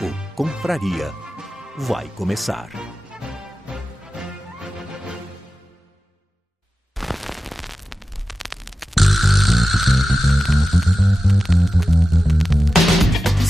O Confraria vai começar.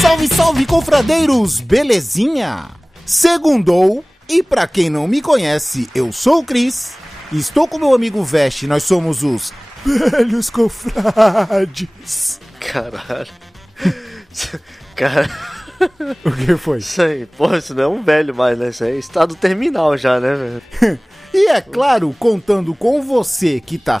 Salve, salve, confradeiros! Belezinha? Segundou, e pra quem não me conhece, eu sou o Cris, estou com meu amigo Veste, nós somos os Velhos Confrades. Caralho. Cara, O que foi? isso aí, porra, isso não é um velho mais, né? Isso aí é estado terminal já, né, velho? E é claro, contando com você que tá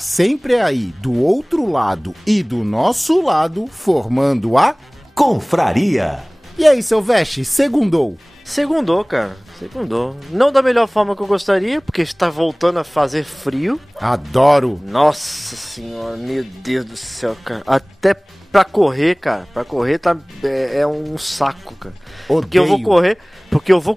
sempre aí do outro lado e do nosso lado, formando a. Confraria! E aí, seu Veste, segundou. Segundou, cara. Segundou. Não da melhor forma que eu gostaria, porque está voltando a fazer frio. Adoro. Nossa senhora, meu Deus do céu, cara. Até pra correr, cara. Pra correr tá, é, é um saco, cara. Porque eu vou Odeio. correr, porque eu vou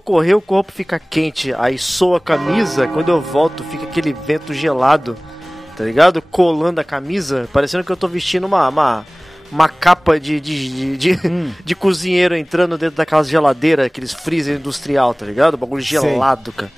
correr, o corpo fica quente, aí soa a camisa, quando eu volto fica aquele vento gelado, tá ligado? Colando a camisa, parecendo que eu tô vestindo uma, uma, uma capa de, de, de, de, Hum. de cozinheiro entrando dentro daquelas geladeiras, aqueles freezer industrial, tá ligado? Bagulho Sei. gelado, cara.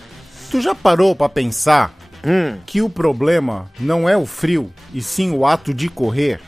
Tu já parou pra pensar Hum, que o problema não é o frio, e sim o ato de correr?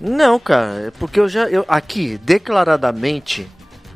não, cara, é porque eu já, eu, aqui, declaradamente,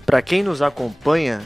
pra quem nos acompanha,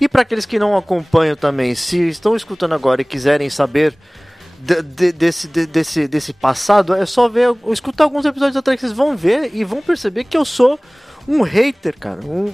e pra aqueles que não acompanham também, se estão escutando agora e quiserem saber de- de- desse, de- desse, desse passado, é só ver, escutar alguns episódios atrás que vocês vão ver e vão perceber que eu sou um hater, cara, um, um-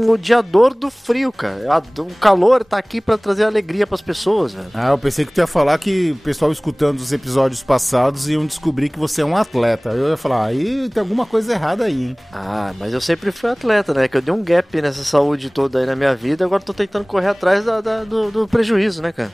um- um odiador do frio, cara. O calor tá aqui pra trazer alegria pras pessoas, velho. Ah, eu pensei que tu ia falar que o pessoal escutando os episódios passados iam descobrir que você é um atleta. Eu ia falar, aí tem alguma coisa errada aí, hein? Ah, mas eu sempre fui atleta, né? Que eu dei um gap nessa saúde toda aí na minha vida, agora tô tentando correr atrás da- da- do, do prejuízo, né, cara?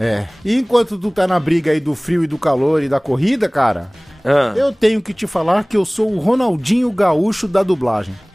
É. E enquanto tu tá na briga aí do frio e do calor e da corrida, cara, Ah. eu tenho que te falar que eu sou o Ronaldinho Gaúcho da dublagem.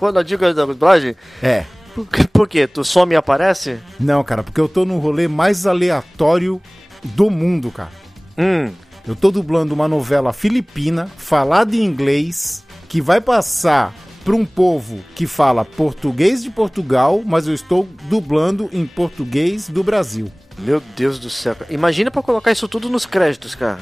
Ronaldinho gosta da dublagem? É. Por, por quê? Tu some e aparece? Não, cara, porque eu tô no rolê mais aleatório do mundo, cara. Hum. Eu tô dublando uma novela filipina, falada em inglês, que vai passar pra um povo que fala português de Portugal, mas eu estou dublando em português do Brasil. Meu Deus do céu. cara. Imagina pra colocar isso tudo nos créditos, cara.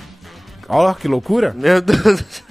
Olha que loucura. Meu Deus.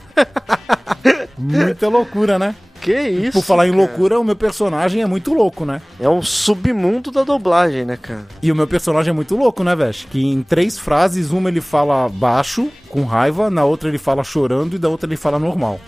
Muita loucura, né? Que isso? Por falar em cara? loucura, o meu personagem é muito louco, né? É um submundo da dublagem, né, cara? E o meu personagem é muito louco, né, Vesh? Que em três frases, uma ele fala baixo, com raiva, na outra ele fala chorando e da outra ele fala normal.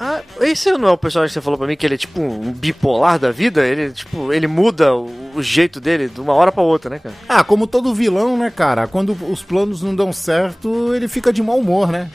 Ah, esse não é o personagem que você falou pra mim que ele é tipo um bipolar da vida? Ele, tipo, ele muda o, o jeito dele de uma hora pra outra, né, cara? Ah, como todo vilão, né, cara? Quando os planos não dão certo, ele fica de mau humor, né?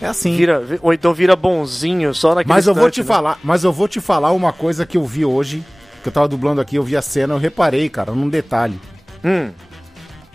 É assim. Vira, ou então vira bonzinho só naquele Mas eu vou te né? falar, mas eu vou te falar uma coisa que eu vi hoje, que eu tava dublando aqui, eu vi a cena, eu reparei, cara, num detalhe. Hum,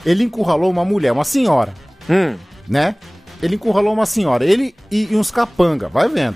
Ele encurralou uma mulher, uma senhora, hum. né? Ele encurralou uma senhora, ele e, e uns capanga, vai vendo.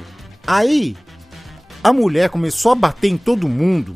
Aí, a mulher começou a bater em todo mundo.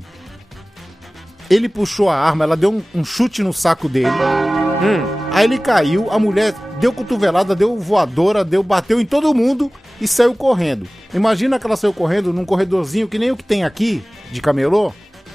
Ele puxou a arma, ela deu um, um chute no saco dele. Hum. Aí ele caiu, a mulher deu cotovelada, deu voadora, deu, bateu em todo mundo e saiu correndo. Imagina que ela saiu correndo num corredorzinho que nem o que tem aqui, de camelô,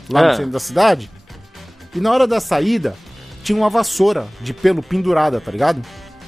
lá É. no centro da cidade. E na hora da saída, tinha uma vassoura de pelo pendurada, tá ligado?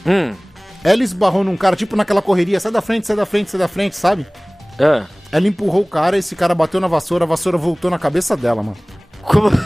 Hum. Ela esbarrou num cara, tipo naquela correria, sai da frente, sai da frente, sai da frente, sabe? É. Ela empurrou o cara, esse cara bateu na vassoura, a vassoura voltou na cabeça dela, mano. Como...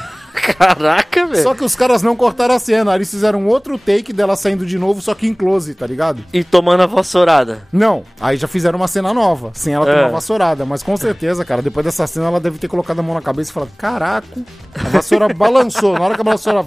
Caraca, velho. Só que os caras não cortaram a cena, aí eles fizeram um outro take dela saindo de novo, só que em close, tá ligado? E tomando a vassourada. Não, aí já fizeram uma cena nova, sem ela É. tomar vassourada. Mas com certeza, cara, depois dessa cena ela deve ter colocado a mão na cabeça e falado: Caraca, a vassoura balançou. Na hora que a vassoura,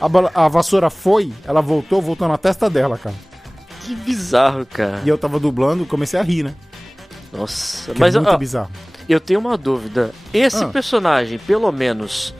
a, a vassoura foi, ela voltou, voltou na testa dela, cara. Que bizarro, cara. E eu tava dublando, comecei a rir, né? Nossa. Que Mas é muito ó, bizarro. eu tenho uma dúvida. Esse Ah. personagem, pelo menos,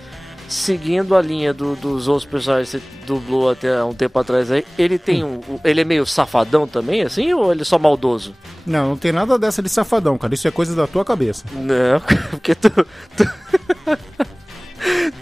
seguindo a linha do- dos outros personagens que você dublou até um tempo atrás aí, ele tem Hum. um. Ele é meio safadão também, assim, ou ele é só maldoso? Não, não tem nada dessa de safadão, cara. Isso é coisa da tua cabeça. Não, porque tu. tu...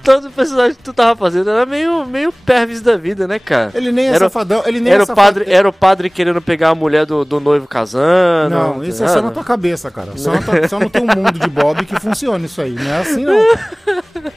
Todo personagem que tu tava fazendo era meio, meio pervis da vida, né, cara? Ele nem é Era- safadão, ele nem Era é o, safadão. padre, era o padre querendo pegar a mulher do, do noivo casando. Não, isso é só na tua cabeça, cara. Só, tua- só não tem um mundo de Bob que funciona isso aí. Não é assim, não.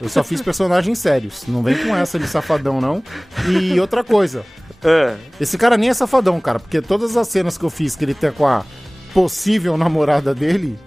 Eu só fiz personagens sérios. Não vem com essa de safadão, não. E outra coisa. É. Esse cara nem é safadão, cara. Porque todas as cenas que eu fiz que ele tá com a possível namorada dele,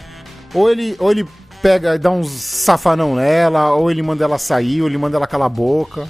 ou ele, ou ele pega e dá uns safanão nela, ou ele manda ela sair, ou ele manda ela calar a boca.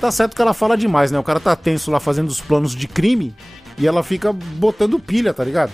Tá certo que ela fala demais, né? O cara tá tenso lá fazendo os planos de crime e ela fica botando pilha, tá ligado?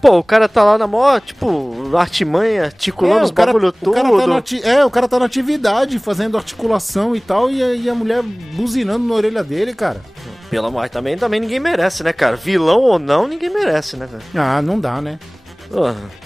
Pô, o cara tá lá na mó, tipo, artimanha, articulando É, os cara, bagulho tá tudo. ati- é, o cara tá na atividade, fazendo articulação e tal, e a, e a mulher buzinando na orelha dele, cara. Pelo amor, também, também ninguém merece, né, cara? Vilão ou não, ninguém merece, né, cara? Ah, não dá, né?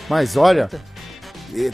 Mas olha,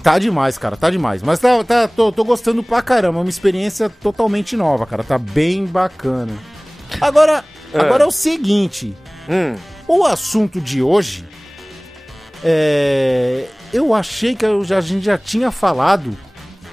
tá demais, cara, tá demais. Mas tá, tá, tô, tô gostando pra caramba, é uma experiência totalmente nova, cara, tá bem bacana. Agora, É. agora é o seguinte, Hum, o assunto de hoje é... Eu achei que eu já- a gente já tinha falado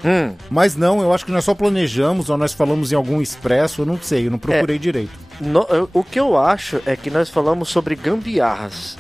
hum. Mas não, eu acho que nós só planejamos ou nós falamos em algum expresso, eu não sei, eu não procurei direito. No- o que eu acho é que nós falamos sobre gambiarras.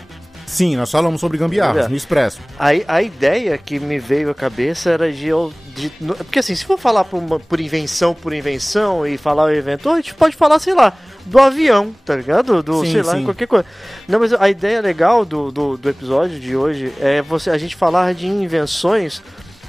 Sim, nós falamos sobre gambiarras Gambiarra. no expresso. A, a ideia que me veio à cabeça era de eu. de- porque assim, se for falar por, uma- por invenção, por invenção e falar o inventor, a gente pode falar, sei lá, do avião, tá ligado? Do, Sim, sei lá, sim. qualquer coisa. Não, mas a ideia legal do, do, do episódio de hoje é você, a gente falar de invenções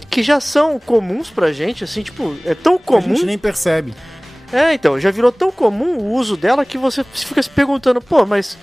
que já são comuns pra gente, assim, tipo, é tão A comum. gente nem percebe. É, então, já virou tão comum o uso dela que você fica se perguntando, pô, mas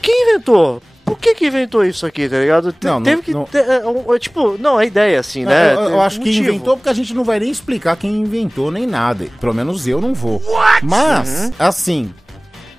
quem inventou? Por que que inventou isso aqui, tá ligado? Te- Não, não- Teve que não- ter, é, é, tipo, não, a ideia assim, né? eu, eu acho que inventou porque a gente não vai nem explicar quem inventou nem nada. Pelo menos eu não vou. Mas, Uhum. assim,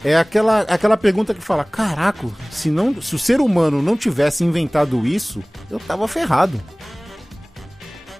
é aquela, aquela pergunta que fala: caraca, se, não, se o ser humano não tivesse inventado isso, eu tava ferrado.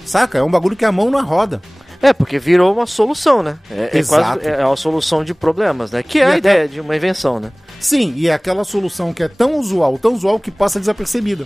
Saca? É um bagulho que é a mão na roda. É, porque virou uma solução, né? É, é Exato. quase é uma solução de problemas, né? Que é E a até- ideia de uma invenção, né? Sim, e é aquela solução que é tão usual, tão usual que passa desapercebida.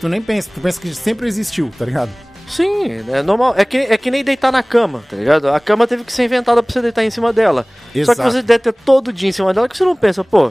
Tu nem pensa, tu pensa que sempre existiu, tá ligado? Sim, é normal. É que, é que nem deitar na cama, tá ligado? A cama teve que ser inventada pra você deitar em cima dela. Só Exato. que você deve ter todo dia em cima dela que você não pensa, pô,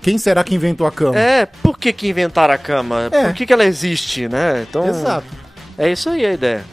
Quem será que inventou a cama? é, por que que inventaram a cama? É. Por que que ela existe, né? Então, Exato. é isso aí a ideia.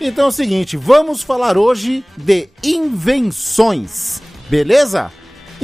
Então é o seguinte, vamos falar hoje de invenções, beleza?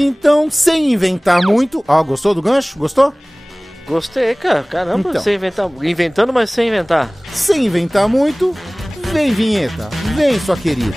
Então, sem inventar muito. Ó, gostou do gancho? Gostou? Gostei, cara. Caramba, Então. sem inventar. Inventando, mas sem inventar. Sem inventar muito, vem vinheta, vem sua querida.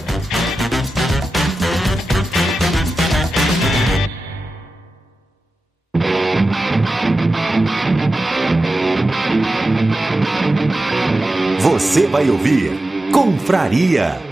Você vai ouvir Confraria.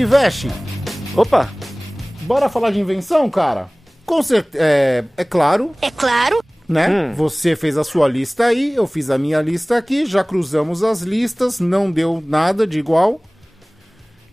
Aí, Veste? Opa! Bora falar de invenção, cara? Com certeza, é, é claro, É claro. né? Hum. Você fez a sua lista aí, eu fiz a minha lista aqui, já cruzamos as listas, não deu nada de igual.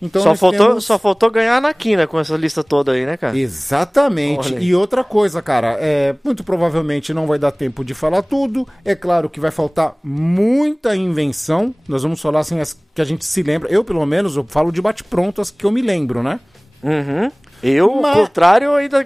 Então só, faltou, temos- só faltou ganhar na quina com essa lista toda aí, né, cara? Exatamente. Olha. E outra coisa, cara, é, muito provavelmente não vai dar tempo de falar tudo. É claro que vai faltar muita invenção. Nós vamos falar assim as que a gente se lembra. Eu, pelo menos, eu falo de bate-pronto as que eu me lembro, né? Uhum. Eu, Mas- ao contrário, ainda.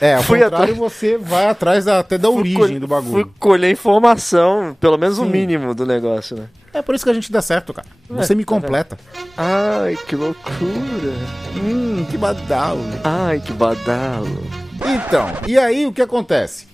É, ao fui contrário, atrás. você vai atrás da- até da fui origem do bagulho. Fui colher informação, pelo menos o Sim. mínimo do negócio, né? É por isso que a gente dá certo, cara. Você me tá completa. Ai, que loucura. Hum, que badalo. Ai, que badalo. Então, e aí o que acontece?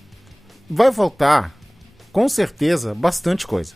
Vai faltar, com certeza, bastante coisa.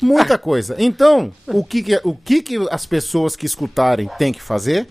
Muita coisa. Então, o que, que, o que, que as pessoas que escutarem têm que fazer?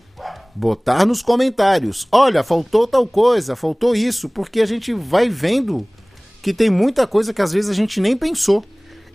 Botar nos comentários. Olha, faltou tal coisa, faltou isso, porque a gente vai vendo que tem muita coisa que às vezes a gente nem pensou.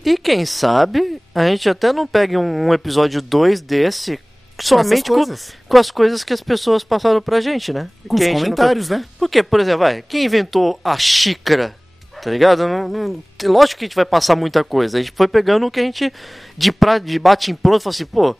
E quem sabe a gente até não pegue um, um episódio 2 desse somente com, coisas. com as coisas que as pessoas passaram pra gente, né? Com Que os não- comentários, né? Porque, por exemplo, vai, quem inventou a xícara? Tá ligado? Não- não- lógico que a gente vai passar muita coisa. A gente foi pegando o que a gente de, pra, de bate em pronto e falou assim, pô,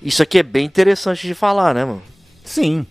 isso aqui é bem interessante de falar, né, mano? Sim.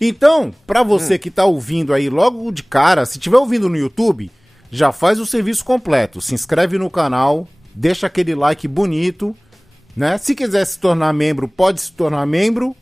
Então, pra você que tá ouvindo aí logo de cara, se tiver ouvindo no YouTube, já faz o serviço completo. Se inscreve no canal, deixa aquele like bonito, né? Se quiser se tornar membro, pode se tornar membro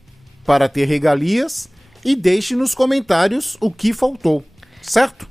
para ter regalias e deixe nos comentários o que faltou, certo?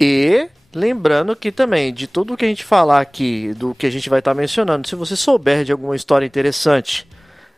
E lembrando que também, de tudo que a gente falar aqui, do que a gente vai estar mencionando, se você souber de alguma história interessante,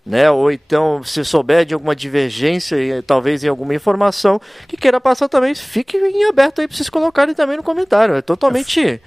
né? Ou então, se souber de alguma divergência, e, talvez em alguma informação que queira passar também, fique em aberto aí pra vocês colocarem também no comentário. É totalmente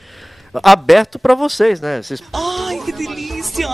aberto pra vocês, né? Vocês, Ai, que delícia!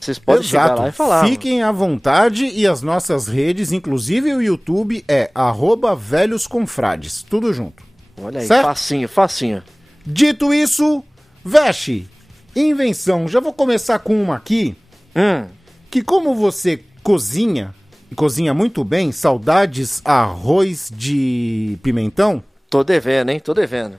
vocês podem chegar lá e falar. Fiquem à vontade e as nossas redes, inclusive o YouTube, é arroba velhos confrades. Tudo junto. Olha aí, Certo? facinho, facinho. Dito isso, Veste, invenção. Já vou começar com uma aqui, Hum, que como você cozinha, e cozinha muito bem, saudades arroz de pimentão, tô devendo, hein? Tô devendo.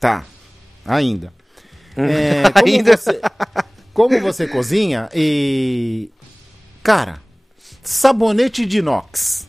tá, ainda. É, como, Ainda? Você, como você cozinha e... Cara, sabonete de inox.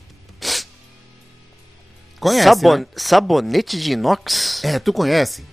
Conhece, Sabon- né? Sabonete de inox? É, tu conhece? O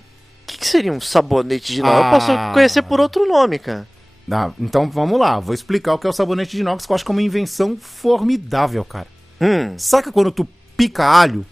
que, que seria um sabonete de inox? Ah. Eu posso conhecer por outro nome, cara. Ah, então vamos lá, vou explicar o que é o sabonete de inox, que eu acho que é uma invenção formidável, cara. Hum. Saca quando tu pica alho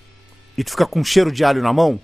e tu fica com cheiro de alho na mão?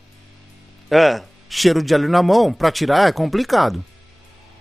É. Cheiro de alho na mão, pra tirar é complicado.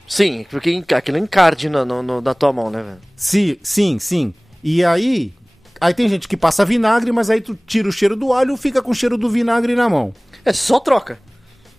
Sim, porque aquilo encarde no, no- na tua mão, né, velho? Sim, sim, sim. E aí, aí tem gente que passa vinagre, mas aí tu tira o cheiro do alho e fica com o cheiro do vinagre na mão. É só troca.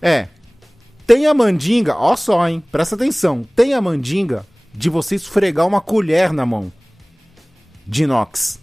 É. Tem a mandinga, ó só, hein? Presta atenção. Tem a mandinga de você esfregar uma colher na mão. De inox.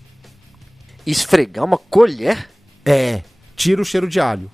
Esfregar uma colher? É. Tira o cheiro de alho.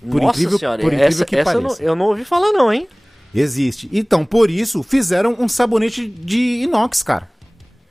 Por Nossa incrível- senhora, por incrível essa, que essa eu não, pareça. eu não ouvi falar não, hein? Existe. Então, por isso, fizeram um sabonete de inox, cara.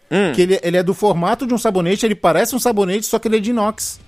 Hum. Que ele, ele é do formato de um sabonete, ele parece um sabonete, só que ele é de inox.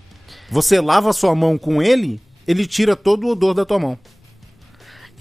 Você lava a sua mão com ele, ele tira todo o odor da tua mão.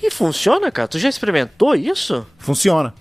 E funciona, cara? Tu já experimentou isso? Funciona.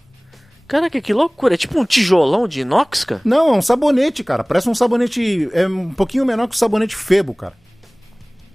Caraca, que loucura. É tipo um tijolão de inox, cara? Não, é um sabonete, cara. Parece um sabonete. É um pouquinho menor que o sabonete Febo, cara.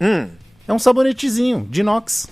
Hum. É um sabonetezinho de inox.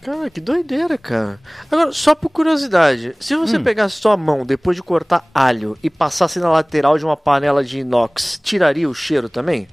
Cara, que doideira, cara. Agora, só por curiosidade, se você Hum. pegasse sua mão depois de cortar alho e passasse na lateral de uma panela de inox, tiraria o cheiro também?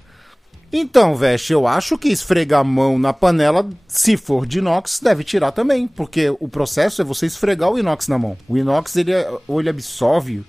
Então, Veste, eu acho que esfregar a mão na panela, se for de inox, deve tirar também. Porque o processo é você esfregar o inox na mão. O inox, ele, é- ou ele absorve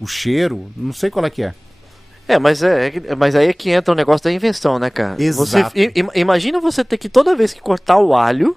o cheiro, não sei qual é que é. É, mas é, é- mas aí é que entra o negócio da invenção, né, cara? Exato. Você, i- imagina você ter que toda vez que cortar o alho,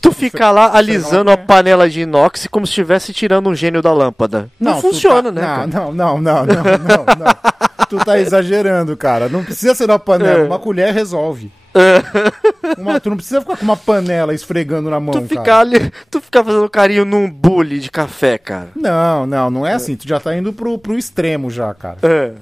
tu ficar lá alisando a panela de inox como se estivesse tirando um gênio da lâmpada. Não, tu funciona, tá- né? Não, cara? não, não, não, não, não, não. tu tá exagerando, cara. Não precisa ser na panela, É. uma colher resolve. Uma- tu não precisa ficar com uma panela esfregando na mão, Tu cara. ficar, ali, tu ficar fazendo carinho num bule de café, cara. Não, não, não é assim. Tu já tá indo pro, pro extremo já, cara. É.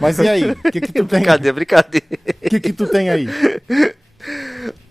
Mas e aí? O que que tu tem? Brincadeira, brincadeira. O que que tu tem aí?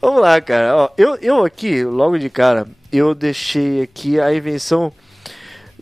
Vamos lá, cara. Ó, eu, eu aqui, logo de cara, eu deixei aqui a invenção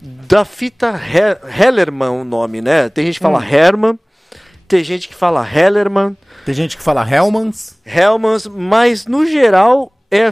da fita He- Hellerman, o nome, né? Tem gente que fala Hum. Herman, tem gente que fala Hellerman, Tem gente que fala Hellmans. Hellmans, mas no geral é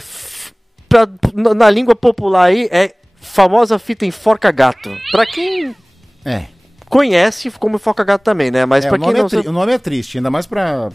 pra, na, na língua popular aí é famosa fita enforca gato. Pra quem É. conhece como enforca gato também, né? Mas É, pra o, quem nome é não sabe... o nome é triste, ainda mais pra,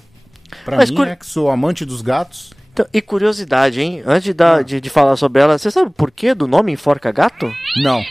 pra Mas mim, cur- né, que sou amante dos gatos. Então, e curiosidade, hein? Antes de, Ah. dar, de, de falar sobre ela, você sabe por que do nome enforca gato? Não.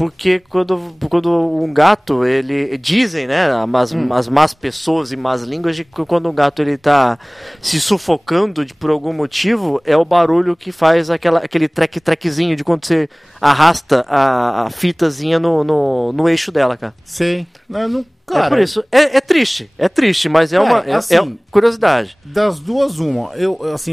Porque quando, quando um gato, ele. Dizem, né? As, Hum. as más pessoas e más línguas de que quando um gato ele tá se sufocando de, por algum motivo, é o barulho que faz aquela, aquele trek-trekzinho de quando você arrasta a, a fitazinha no, no, no eixo dela, cara. Sei. Não, não, cara, é por isso. É, é triste, é triste, mas é Cara, uma. É, assim- é curiosidade. Das duas, uma. Eu, assim,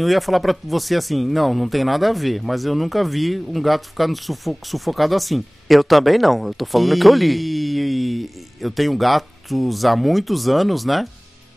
eu ia falar pra você assim, não, não tem nada a ver, mas eu nunca vi um gato ficar sufo- sufocado assim. Eu também não, eu tô falando e... que eu li. eu tenho gatos há muitos anos, né?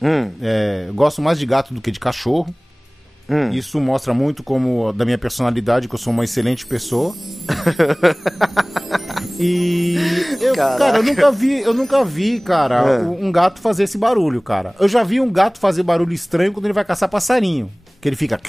Hum, É, eu gosto mais de gato do que de cachorro. Hum. Isso mostra muito como da minha personalidade, que eu sou uma excelente pessoa. e eu, Caraca. cara, eu nunca vi, eu nunca vi, cara, É. um gato fazer esse barulho, cara. Eu já vi um gato fazer barulho estranho quando ele vai caçar passarinho, que ele fica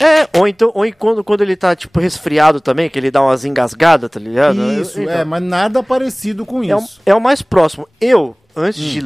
É, ou então, ou quando, quando ele tá, tipo, resfriado também, que ele dá umas engasgadas, tá ligado? isso, Eu- é, então, mas nada parecido com é, o- isso. é o mais próximo. Eu, antes de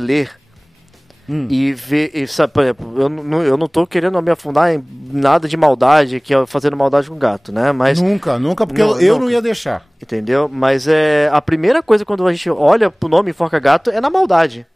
Hum. e ver, e, sabe, por exemplo, eu não, eu não tô querendo me afundar em nada de maldade, que é fazendo maldade com gato, né? Mas, Nunca, nunca, porque Não, eu, eu nunca. não ia deixar. entendeu? Mas é a primeira coisa quando a gente olha pro nome Enforca Gato é na maldade.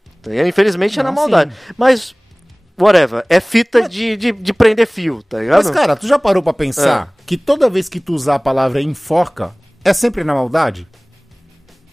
Infelizmente é Não, na maldade. Mas, whatever, é fita de, de, de prender fio, tá ligado? Mas, cara, tu já parou pra pensar É. que toda vez que tu usar a palavra enforca, é sempre na maldade?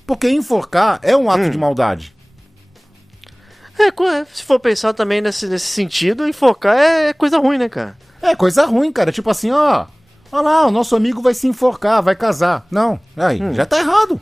Porque enforcar é um Hum. ato de maldade. É, é, se for pensar também nesse, nesse sentido, enfocar é coisa ruim, né, cara? É coisa ruim, cara. Tipo assim, ó. Olha lá, o nosso amigo vai se enforcar, vai casar. Não, aí, Hum. já tá errado.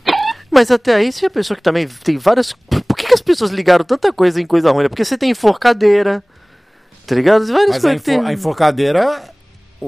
Mas até aí, você já pensou que também tem várias. Por que, que as pessoas ligaram tanta coisa em coisa ruim? né? Porque você tem enforcadeira, tá ligado? Várias Mas a, coisas que enfo- tem. a enforcadeira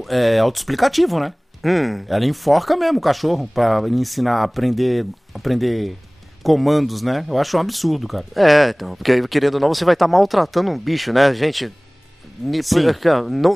é autoexplicativo, né? Hum, Ela enforca mesmo o cachorro pra ensinar a aprender, aprender comandos, né? Eu acho um absurdo, cara. é, então, porque querendo ou não, você vai estar maltratando um bicho, né, gente?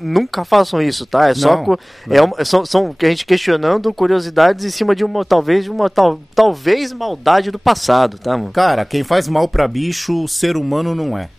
nunca façam isso, tá? É só. Não, co- É uma- são, são a gente questionando curiosidades em cima de uma, talvez, de uma tal, talvez maldade do passado, tá, mano? Cara, quem faz mal pra bicho, ser humano não é.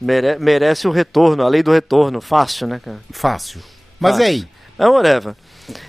Mere- merece o retorno, a lei do retorno, fácil, né, cara? Fácil. Mas Fácil. aí? É whatever.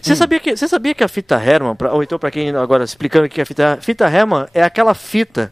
Você sabia que você sabia que a fita Herman, pra- ou então para quem agora explicando o que é a fita, fita Herman é aquela fita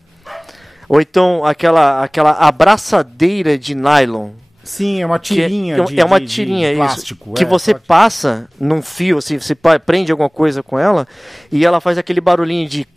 ou então aquela aquela abraçadeira de nylon Sim, é uma que tirinha é, de, é uma de- de tirinha plástico. isso, que é, você pode- passa num fio, assim, você prende alguma coisa com ela e ela faz aquele barulhinho de?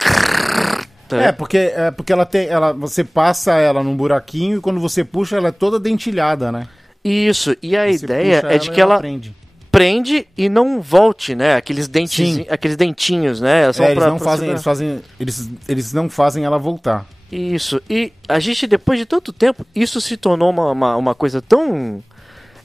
É, porque, é porque ela tem. Ela, você passa ela num buraquinho e quando você puxa, ela é toda dentilhada, né? Isso, e a Você ideia é de e que ela prende. Prende e não volte, né? Aqueles dentes, Sim. aqueles dentinhos, né? São É, eles pra- não pra fazem, eles fazem. Eles, eles não fazem ela voltar. Isso. E a gente, depois de tanto tempo, isso se tornou uma, uma, uma coisa tão.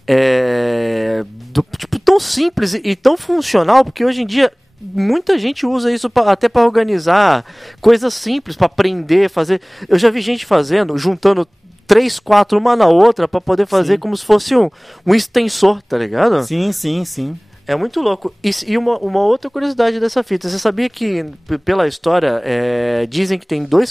é, do- tipo, tão simples e, e tão funcional, porque hoje em dia muita gente usa isso pra- até para organizar coisas simples, para aprender, fazer. Eu já vi gente fazendo, juntando três, quatro uma na outra para poder fazer Sim. como se fosse um, um extensor, tá ligado? Sim, sim, sim. É muito louco. E, e uma, uma outra curiosidade dessa fita, você sabia que pela história é, dizem que tem dois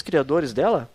criadores dela?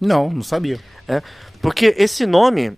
Não, não sabia. É, porque esse nome,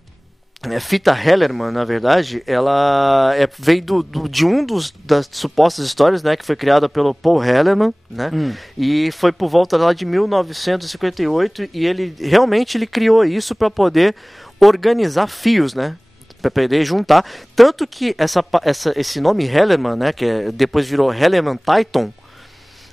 Fita Hellerman, na verdade, ela é, veio do, do- de um dos das supostas histórias, né, que foi criada pelo Paul Hellerman, né, Hum. e foi por volta lá de 1958 e ele realmente ele criou isso para poder organizar fios, né, para poder juntar, tanto que essa, essa esse nome Hellerman, né, que é- depois virou Hellerman Titan,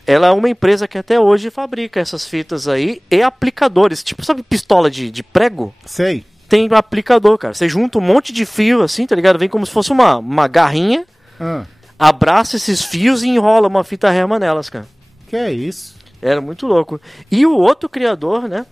ela é uma empresa que até hoje fabrica essas fitas aí e aplicadores. Tipo, sabe pistola de, de prego? Sei. Tem um aplicador, cara. Você junta um monte de fio assim, tá ligado? Vem como se fosse uma, uma garrinha, Ah, abraça esses fios e enrola uma fita rema nelas, cara. que é isso? Era muito louco. E o outro criador, né?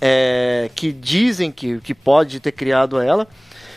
é, que dizem que, que pode ter criado ela,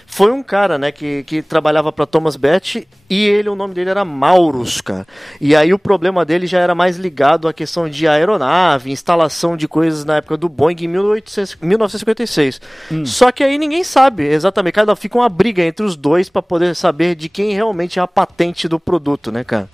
foi um cara, né, que, que trabalhava para Thomas Betts e ele, o nome dele era Maurus, cara. E aí o problema dele já era mais ligado à questão de aeronave, instalação de coisas na época do Boeing em 1800 1956. Só que aí ninguém sabe exatamente, cada fica uma briga entre os dois para poder saber de quem realmente é a patente do produto, né, cara?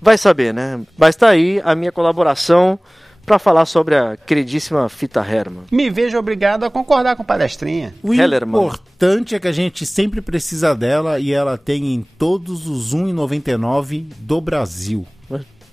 Vai saber, né? Mas tá aí a minha colaboração para falar sobre a queridíssima Fita Herman. Me vejo obrigado a concordar com o palestrinha. O Hellerman. importante é que a gente sempre precisa dela e ela tem em todos os 1,99 do Brasil.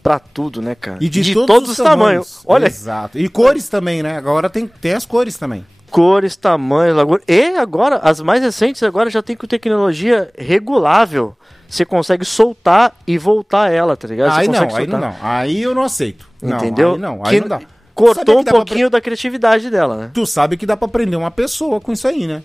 pra tudo, né, cara? E de, todos, os tamanhos. Olha, Exato. E cores também, né? Agora tem, tem as cores também. cores, tamanhos, largura. E agora, as mais recentes agora já tem com tecnologia regulável. Você consegue soltar e voltar ela, tá ligado? Você Aí não, aí não, não. Aí eu não aceito. Não, Entendeu? Aí não, aí Que não dá. Cortou um dá pra pouquinho da criatividade dela, né? Tu sabe que dá pra prender uma pessoa com isso aí, né?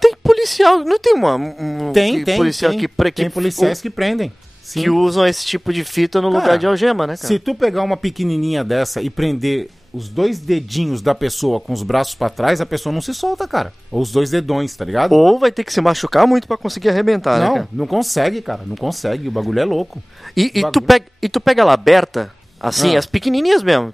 Tem policial, não tem uma. Um, Tem, que- tem. policial tem, que, pre- tem policiais o- que prendem. Sim. que usam esse tipo de fita no Cara, lugar de algema, né, cara? Se tu pegar uma pequenininha dessa e prender os dois dedinhos da pessoa com os braços pra trás, a pessoa não se solta, cara. Ou os dois dedões, tá ligado? Ou vai ter que se machucar muito pra conseguir arrebentar, né, não, não consegue, cara. Não consegue. O bagulho é louco. E, e tu bagulho. pega, e tu pega ela aberta, assim, Ah. as pequenininhas mesmo.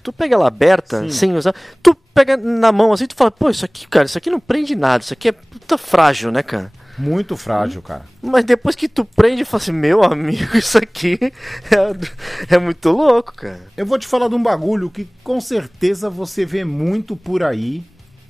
Tu pega ela aberta, Sim. sem usar. Tu pega na mão assim, tu fala, pô, isso aqui, cara, isso aqui não prende nada. Isso aqui é puta frágil, né, cara? Muito frágil, cara. Mas depois que tu prende, fala assim, meu amigo, isso aqui é, é muito louco, cara. Eu vou te falar de um bagulho que com certeza você vê muito por aí,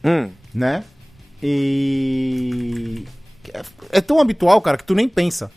Hum, né? E. é- É tão habitual, cara, que tu nem pensa.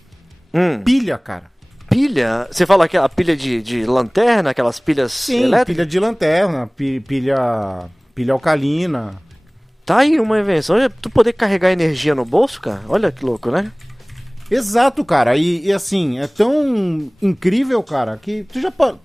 hum. Pilha, cara. Pilha? Você fala aquela pilha de, de lanterna, aquelas pilhas Sim, elétricas? pilha de lanterna, pi- pilha. pilha alcalina. Tá aí uma invenção. Tu poder carregar energia no bolso, cara? Olha que louco, né? Exato, cara. E, e, assim, é tão incrível, cara, que tu já. pa-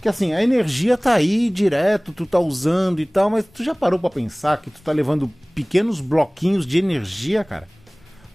Que assim, a energia tá aí direto, tu tá usando e tal, mas tu já parou pra pensar que tu tá levando pequenos bloquinhos de energia, cara,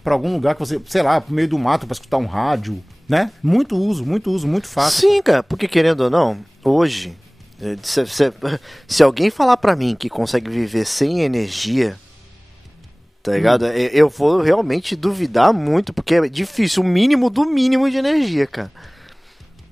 pra algum lugar que você, sei lá, pro meio do mato pra escutar um rádio, né? Muito uso, muito uso, muito fácil. Sim, cara, porque querendo ou não, hoje, se, se- se alguém falar pra mim que consegue viver sem energia, tá ligado? Hum. Eh, Eu vou realmente duvidar muito, porque é difícil, o mínimo do mínimo de energia, cara.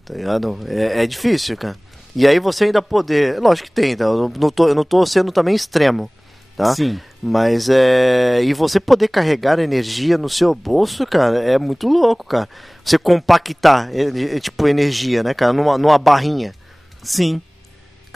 Tá ligado? É, é difícil, cara. E aí você ainda poder. Lógico que tem, tá? eu, não tô, eu não tô sendo também extremo, tá? Sim. Mas é. E você poder carregar energia no seu bolso, cara, é muito louco, cara. Você compactar, é, é, tipo, energia, né, cara, numa, numa barrinha. Sim.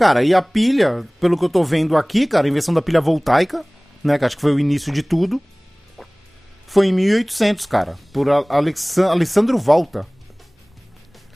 Cara, e a pilha, pelo que eu tô vendo aqui, cara, a invenção da pilha voltaica, né, que acho que foi o início de tudo, foi em 1800, cara, por A- Alexan- Alessandro Volta.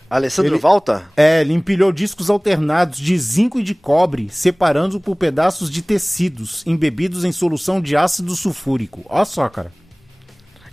Alessandro Ele- Volta? É, ele empilhou discos alternados de zinco e de cobre, separando por pedaços de tecidos, embebidos em solução de ácido sulfúrico. Olha só, cara.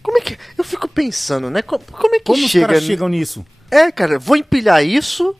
Como é que. Eu fico pensando, né? Co- Como é que Como os chega. caras chegam nisso? É, cara, vou empilhar isso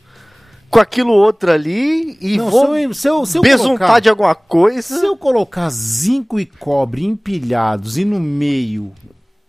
com aquilo outro ali e Não, vou se eu, se eu, se eu colocar, de alguma coisa. se eu colocar zinco e cobre empilhados e no meio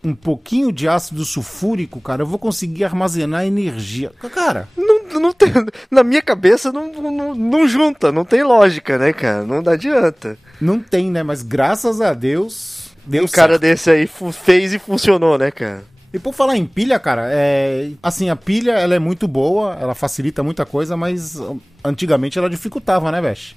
um pouquinho de ácido sulfúrico, cara, eu vou conseguir armazenar energia. Cara, Não, não tem, na minha cabeça não, não, não junta, não tem lógica, né, cara? Não adianta. não tem, né? Mas graças a Deus, deu um cara certo. desse aí fez e funcionou, né, cara? E por falar em pilha, cara, é... assim, a pilha ela é muito boa, ela facilita muita coisa, mas antigamente ela dificultava, né, Vesh?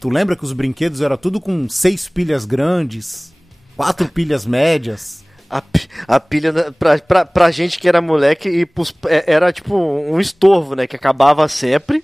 Tu lembra que os brinquedos era tudo com seis pilhas grandes, quatro pilhas médias? A, a pilha, né, pra, pra, pra gente que era moleque, e pros- é- era tipo um estorvo, né? Que acabava sempre.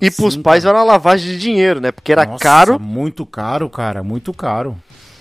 E pros Sim, pais era uma lavagem de dinheiro, né? Porque era Nossa, caro Muito caro, cara, muito caro.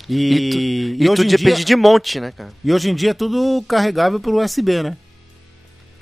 E, E, tu, e hoje tu em dia, de monte, né, cara? e hoje em dia é tudo carregável pelo USB, né?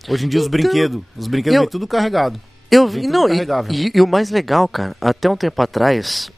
Hoje em dia os Então, brinquedos, os brinquedos eu- vem tudo carregado. Eu vi, não, e, e- e o mais legal, cara, até um tempo atrás,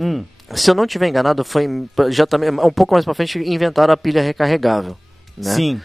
Hum, se eu não tiver enganado, foi já também um pouco mais pra frente inventaram a pilha recarregável, né? Sim,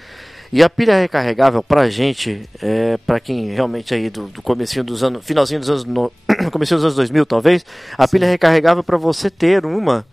E a pilha recarregável pra gente, é, pra quem realmente aí do, do comecinho dos anos, finalzinho dos anos, no, comecinho dos anos 2000 talvez, a pilha recarregável pra você ter uma,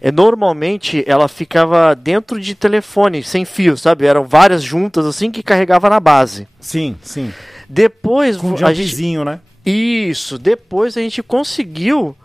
é, normalmente ela ficava dentro de telefone, sem fio, sabe? Eram várias juntas assim que carregava na base. sim, sim. Depois Com um a gente né? isso, depois a gente conseguiu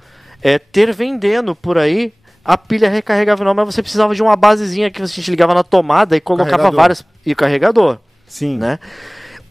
é, ter vendendo por aí a pilha recarregável não, mas você precisava de uma basezinha que a gente ligava na tomada e colocava Carregador. várias e o carregador, Sim. né?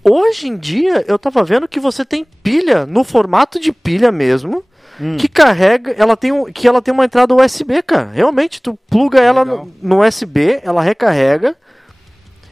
Hoje em dia eu tava vendo que você tem pilha no formato de pilha mesmo, Hum. que carrega, ela tem um, que ela tem uma entrada USB, cara. Realmente tu pluga ela no, no USB, ela recarrega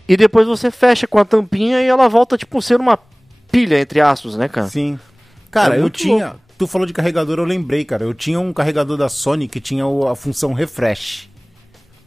e depois você fecha com a tampinha e ela volta tipo ser uma pilha entre aspas, né, cara? Sim. Cara, É eu tinha. Tu falou de carregador, eu lembrei, cara. Eu tinha um carregador da Sony que tinha o- a função refresh.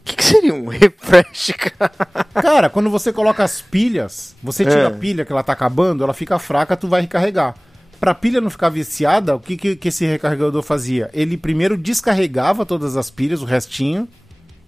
que, que seria um refresh, cara? Cara, quando você coloca as pilhas, você tira É. a pilha que ela tá acabando, ela fica fraca, tu vai recarregar. Pra pilha não ficar viciada, o que, que, que esse recarregador fazia? Ele primeiro descarregava todas as pilhas, o restinho,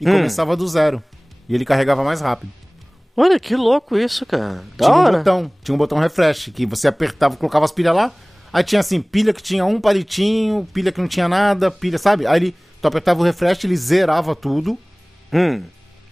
e Hum. começava do zero. E ele carregava mais rápido. Olha, que louco isso, cara. Da tinha um botão, tinha um botão refresh, que você apertava, colocava as pilhas lá, aí tinha assim, pilha que tinha um palitinho, pilha que não tinha nada, pilha, sabe? Aí ele, tu apertava o refresh, ele zerava tudo, Hum.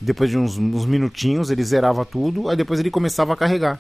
depois de uns, uns minutinhos, ele zerava tudo, aí depois ele começava a carregar.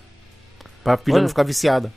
Pra pilha Olha. não ficar viciada.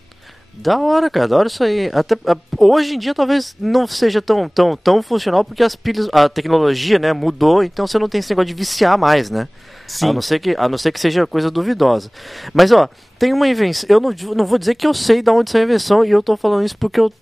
Da hora, cara, da hora isso aí. Até, hoje em dia talvez não seja tão, tão, tão funcional porque as pilhas, a tecnologia, né, mudou, então você não tem esse negócio de viciar mais, né? Sim. A não ser que, a não ser que seja coisa duvidosa. Mas ó, tem uma invenção. Eu não, não vou dizer que eu sei de onde saiu a invenção e eu tô falando isso porque eu,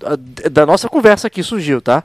da nossa conversa aqui surgiu, tá?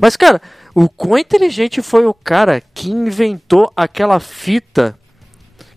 Mas cara, o quão inteligente foi o cara que inventou aquela fita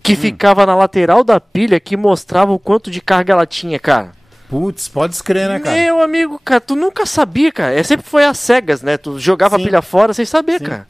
que ficava na lateral da pilha que mostrava o quanto de carga ela tinha, cara. Putz, pode escrever, né, cara? Meu amigo, cara, tu nunca sabia, cara. É sempre foi às cegas, né? Tu jogava Sim. a pilha fora sem saber, Sim. cara.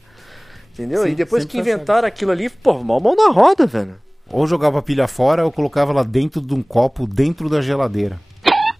Entendeu? Sim, e depois que inventaram aquilo ali, pô, mal mão na roda, velho. Ou jogava a pilha fora ou colocava ela dentro de um copo dentro da geladeira.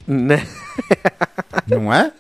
Né? Não é?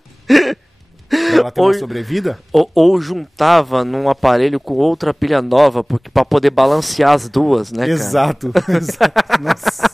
Ela ter uma Ou- sobrevida? Ou, ou juntava num aparelho com outra pilha nova, porque para poder balancear as duas, né, cara? Exato. Exato. Nossa.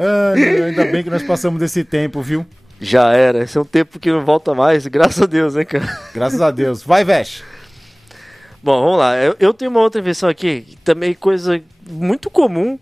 Ah, não, ainda bem que nós passamos desse tempo, viu? Já era. Esse é um tempo que não volta mais, graças a Deus, né, cara? Graças a Deus. Vai, Vesh. Bom, vamos lá. Eu, eu tenho uma outra invenção aqui, também é coisa muito comum.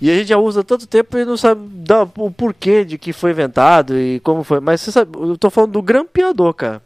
E a gente já usa tanto tempo e não sabe dar o porquê de que foi inventado e como foi. Mas você sabe, eu tô falando do grampeador, cara.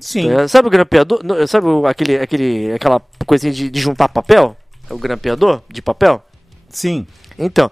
Sim. É, sabe o grampeador? Sabe aquele, aquele, aquela coisinha de, de juntar papel? É o grampeador de papel? Sim. Então,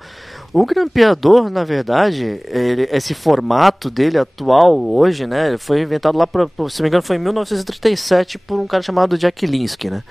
o grampeador, na verdade, ele- esse formato dele atual hoje, né, foi inventado lá, pra, se não me engano, foi em 1937 por um cara chamado Jack Linsky, né?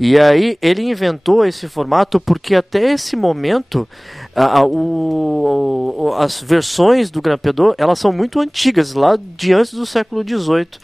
E aí ele inventou esse formato porque até esse momento a- a- o- o- as versões do grampeador elas são muito antigas, lá de antes do século XVIII.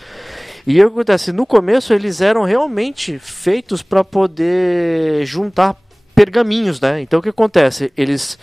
E o que acontece? No começo eles eram realmente feitos para poder juntar pergaminhos, né? Então o que acontece? Eles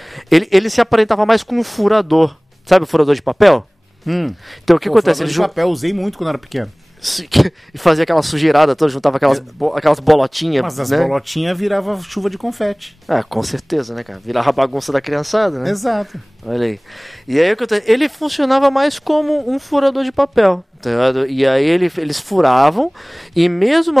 ele, ele se aparentava mais com um furador. Sabe o furador de papel? Hum. Então o que Pô, acontece? furador Ele de jun- papel usei muito quando era pequeno. e fazia aquela sujeirada toda, juntava aquelas, bo- aquelas bolotinhas, Mas as né? bolotinhas virava chuva de confete. Ah, com certeza, né, cara? Virava a bagunça da criançada, né? Exato. Olha aí. E aí ele funcionava mais como um furador de papel. tá? E aí ele, eles furavam, e mesmo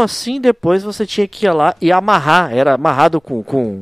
assim depois você tinha que ir lá e amarrar. Era amarrado com, com,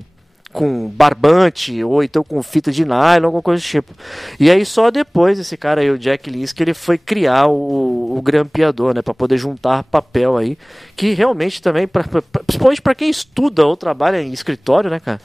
com barbante, ou então com fita de nylon, alguma coisa do tipo. E aí só depois esse cara aí, o Jack Linsky, ele foi criar o, o grampeador, né? Pra poder juntar papel aí. Que realmente também, pra, pra- principalmente pra quem estuda ou trabalha em escritório, né, cara?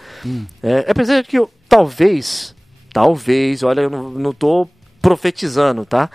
É, é pra dizer que eu- talvez, talvez, olha, eu não, não tô profetizando, tá?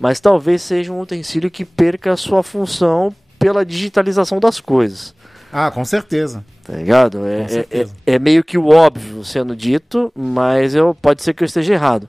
Mas talvez seja um utensílio que perca a sua função pela digitalização das coisas. Ah, com certeza. Tá ligado? É, é, é- é meio que o óbvio sendo dito, mas eu, pode ser que eu esteja errado.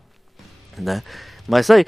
Né? Mas aí.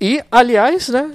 E, aliás, né?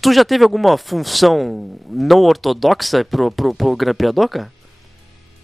Tu já teve alguma função não ortodoxa pro, pro, pro grampeador, cara?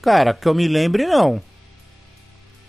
Cara, que eu me lembre, não.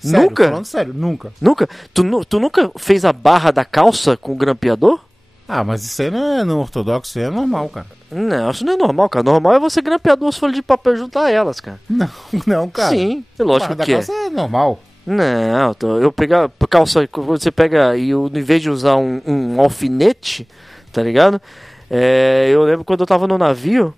Nunca? Falando sério, nunca. Nunca? Tu, tu nunca fez a barra da calça com o grampeador? Ah, mas isso aí não é no ortodoxo, isso aí é normal, cara. Não, isso não é normal, cara. Normal é você grampear duas folhas de papel e juntar elas, cara. Não, não, cara. Sim, é lógico Barra da que é. calça é normal. Não, eu pegar calça, quando você pega e eu, em vez de usar um, um alfinete, tá ligado? É, eu lembro quando eu tava no navio,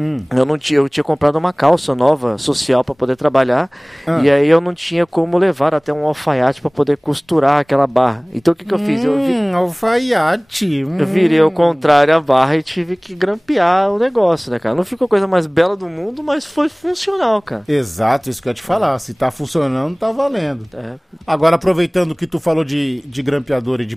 Hum. eu não tinha, eu tinha comprado uma calça nova social para poder trabalhar Ah. e aí eu não tinha como levar até um alfaiate para poder costurar aquela barra. Então o que que eu fiz? Eu, vi- Hum, alfaiate. Hum. eu virei ao contrário a barra e tive que grampear o negócio, né, cara? Não ficou a coisa mais bela do mundo, mas foi funcional, cara. Exato, isso que eu ia te falar. Se tá funcionando, tá valendo. É. Agora, aproveitando que tu falou de, de grampeador e de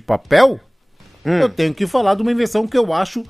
papel, Hum. eu tenho que falar de uma invenção que eu acho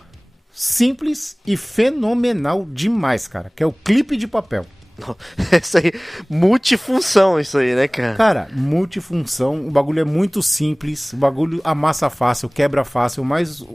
simples e fenomenal demais, cara. Que é o clipe de papel. Isso aí, multifunção isso aí, né, cara? Cara, multifunção, o bagulho é muito simples, o bagulho amassa fácil, quebra fácil, mas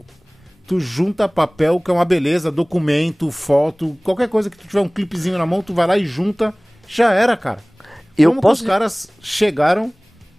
tu junta papel, que é uma beleza, documento, foto, qualquer coisa que tu tiver um clipezinho na mão, tu vai lá e junta, já era, cara. Eu Como posso que os caras chegaram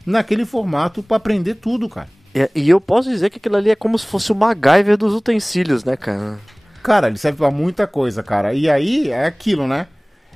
naquele formato pra aprender tudo, cara? É, E eu posso dizer que aquilo ali é como se fosse o MacGyver dos utensílios, né, cara? Cara, ele serve pra muita coisa, cara. E aí é aquilo, né?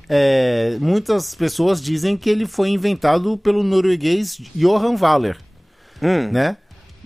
É, muitas pessoas dizem que ele foi inventado pelo norueguês Johan Waller, Hum. né?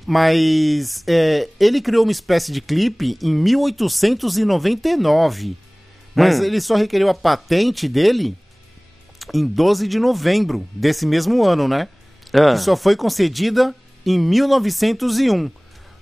Mas é, ele criou uma espécie de clipe em 1899. Mas Hum. ele só requereu a patente dele em 12 de novembro desse mesmo ano, né? Ah, que só foi concedida em 1901.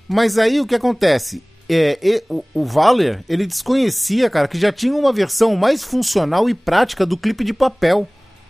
Mas aí o que acontece? É, e- o, o Valer, ele desconhecia, cara, que já tinha uma versão mais funcional e prática do clipe de papel,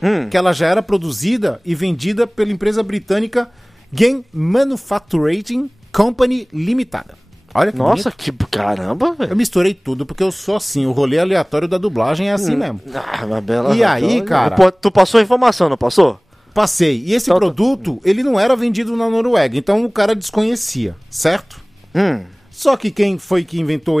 hum. que ela já era produzida e vendida pela empresa britânica Game Manufacturing Company Limitada. Olha que Nossa, bonito. que caramba, Eu velho. misturei tudo, porque eu sou assim, o rolê aleatório da dublagem é assim mesmo. Ah, uma bela E aí, cara? Tu passou a informação, não passou? Passei. E esse Então- produto, ele não era vendido na Noruega, então o cara desconhecia, certo? Hum. Só que quem foi que inventou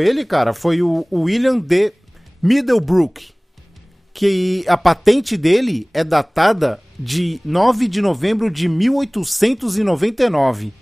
ele, cara, foi o, William D. Middlebrook. Que a patente dele é datada de 9 de novembro de 1899.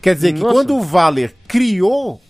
Quer dizer que Nossa. quando o Valer criou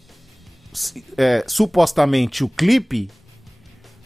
é, supostamente o clipe,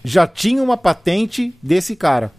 já tinha uma patente desse cara.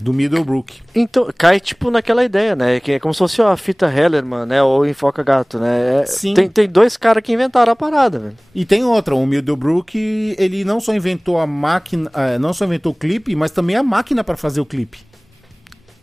Do Middlebrook. Então, cai tipo naquela ideia, né? Que é como se fosse a fita Hellerman, né? Ou Enfoca Gato, né? É- Sim. Tem, tem dois caras que inventaram a parada, velho. E tem outra, o Middlebrook, ele não só inventou a máquina, eh, não só inventou o clipe, mas também a máquina para fazer o clipe.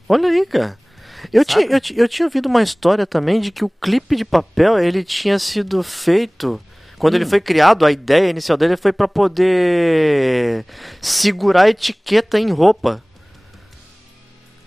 Olha aí, cara. Eu tinha, eu, eu tinha ouvido uma história também de que o clipe de papel ele tinha sido feito. Quando ele foi criado, a ideia inicial dele foi pra poder segurar a etiqueta em roupa.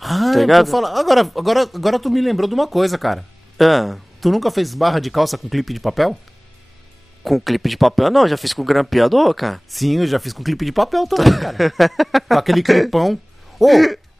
Ah, Tá tô falando- agora, agora, agora tu me lembrou de uma coisa, cara. Ah, Tu nunca fez barra de calça com clipe de papel? com clipe de papel, não, já fiz com grampeador, cara. Sim, eu já fiz com clipe de papel também, cara. com aquele clipão. Ô,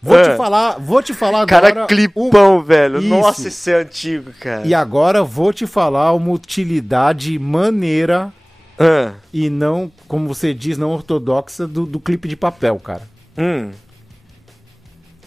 vou Ah. te falar, vou te falar agora. Cara, um- clipão, velho. Isso. Nossa, esse é antigo, cara. E agora vou te falar uma utilidade maneira Ah, e não, como você diz, não ortodoxa do, do clipe de papel, cara. hum.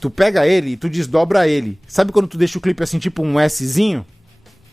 Tu pega ele e tu desdobra ele. Sabe quando tu deixa o clipe assim, tipo um Szinho?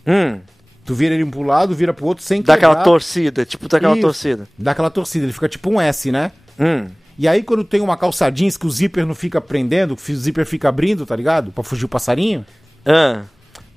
Hum. Tu vira ele pro lado, vira pro outro sem Dá aquela quebrar. torcida, tipo daquela Isso. torcida. Dá aquela torcida, ele fica tipo um S, né? Hum. E aí quando tem uma calça jeans que o zíper não fica prendendo, que o zíper fica abrindo, tá ligado? Pra fugir o passarinho. Ah.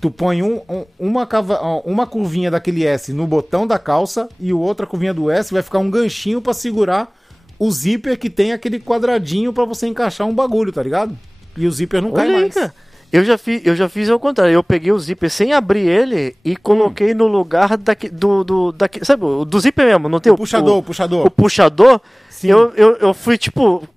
Tu põe um, um- uma, cava- uma curvinha daquele S no botão da calça e o outra curvinha do S vai ficar um ganchinho pra segurar o zíper que tem aquele quadradinho pra você encaixar um bagulho, tá ligado? E o zíper não cai Olha aí, mais. cara. Eu já, fiz, eu já fiz ao contrário. Eu peguei o zíper sem abrir ele e coloquei no lugar daqui, do, do, daqui, sabe, o do zíper mesmo, não tem O puxador, o o, puxador. o puxador. Sim. Eu, eu, eu fui tipo.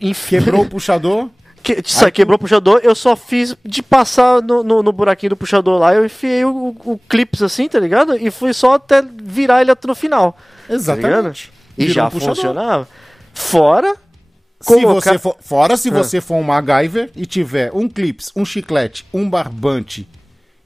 enfi- Quebrou o puxador. Que, isso aí, quebrou o puxador, eu só fiz de passar no, no, no buraquinho do puxador lá, eu enfiei o, o clips assim, tá ligado? E fui só até virar ele no final. Tá Exatamente. ligado? E Virou já um funcionava. Fora. Se colocar- você for, fora se Ah. você for um MacGyver e tiver um clips, um chiclete, um barbante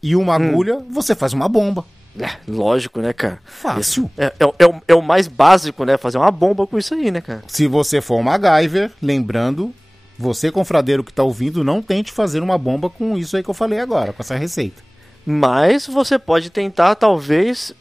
e uma Hum. agulha, você faz uma bomba. É, lógico, né, cara? Fácil. É, é, o- é, o, é o mais básico, né? Fazer uma bomba com isso aí, né, cara? Se você for um MacGyver, lembrando, você, confradeiro que tá ouvindo, não tente fazer uma bomba com isso aí que eu falei agora, com essa receita. Mas você pode tentar, talvez,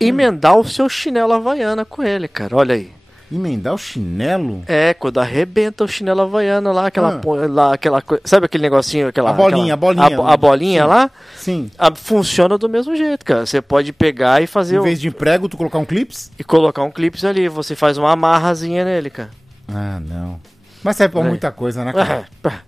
emendar o seu chinelo havaiana com ele, cara. Olha aí. Emendar o chinelo? É, quando arrebenta o chinelo havaiana lá, aquela, Ah. lá, aquela. Sabe aquele negocinho? Aquela, A bolinha, aquela- a bolinha. A, a bolinha Sim. lá? Sim. a- funciona do mesmo jeito, cara. Você pode pegar e fazer. Em o- vez de prego, tu colocar um clips? E colocar um clips ali. Você faz uma amarrazinha nele, cara. Ah, não. Mas serve pra É. muita coisa, né, cara?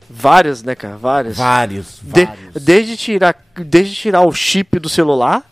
Várias, né, cara? Várias. Vários, De- vários. desde, tirar, desde tirar o chip do celular.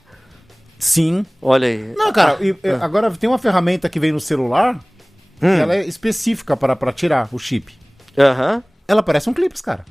Sim. Olha aí. Não, cara, e- e agora tem uma ferramenta que vem no celular Hum. ela é específica para pra tirar o chip. Aham. Ela parece um clips, cara.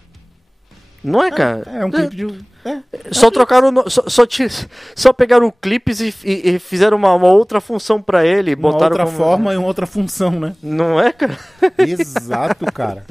Não é, cara? É um clipe de. É. Só trocaram. o no- Só, só, ti- só pegaram o clipes e, e- e fizeram uma, uma outra função pra ele. Uma botaram outra como- forma e uma outra função, né? Não é, cara? Exato, cara.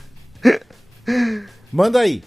Manda aí.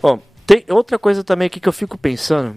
Bom, tem outra coisa também aqui que eu fico pensando.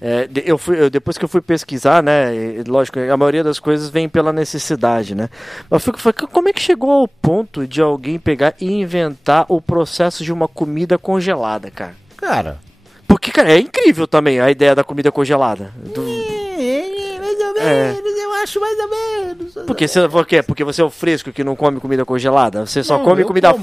É, de- eu fui, eu- depois que eu fui pesquisar, né? e- lógico, a maioria das coisas vem pela necessidade, né? Mas eu fico, como é que chegou ao ponto de alguém pegar e inventar o processo de uma comida congelada, cara? Cara. Porque, cara, é incrível também a ideia da comida congelada. Do- Mais ou É. menos, acho mais ou menos. Porque você, por quê? Porque você é o fresco que não come comida congelada? Você só Não, come comida como,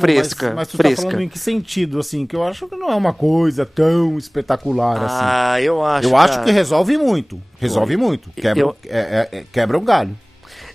fresca. Mas, mas tu fresca. tá falando em que sentido, assim? Que eu acho que não é uma coisa tão espetacular assim. Ah, eu acho. eu acho cara. que resolve muito. Resolve muito. Quebra, Eu- é- é- é- quebra um galho.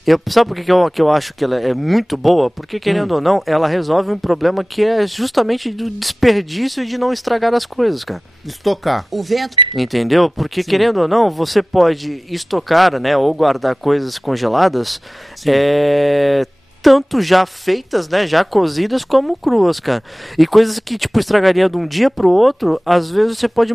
Eu, sabe por que, que, eu, que eu acho que ela é muito boa? Porque, Hum. querendo ou não, ela resolve um problema que é justamente do desperdício de não estragar as coisas, cara. Estocar. O vento Entendeu? Porque, Sim. querendo ou não, você pode estocar, né, ou guardar coisas congeladas, é, tanto já feitas, né, já cozidas, como cruas, cara. E coisas que, tipo, estragaria de um dia pro outro, às vezes você pode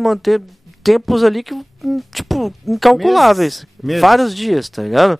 manter tempos ali que, hum, tipo, incalculáveis. Meses. Meses. Vários dias, tá ligado?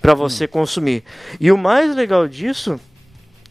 Pra você consumir. E o mais legal disso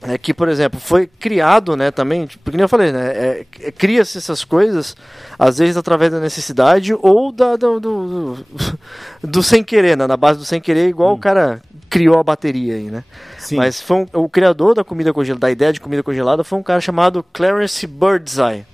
é que, por exemplo, foi criado, né, também, tipo, porque nem eu falei, né, é, é- cria-se essas coisas, às vezes através da necessidade ou da, do, do, do- do sem querer, né, na base do sem querer, igual o cara criou a bateria aí, né. Sim. Mas foi um- o criador da comida congelada, da ideia de comida congelada, foi um cara chamado Clarence Birdseye,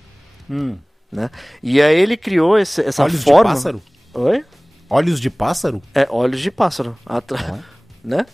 Hum. né, e aí ele criou esse, essa Olhos forma... de pássaro? Oi? Olhos de pássaro? É, olhos de pássaro. Atra... né?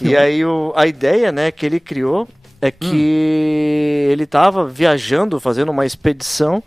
E aí o, a ideia, né, que ele criou é que ele estava viajando, fazendo uma expedição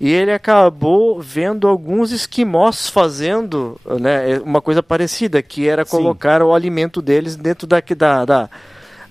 e ele acabou vendo alguns esquimós fazendo, né, uma coisa parecida, que era Sim. colocar o alimento deles dentro da, da, da-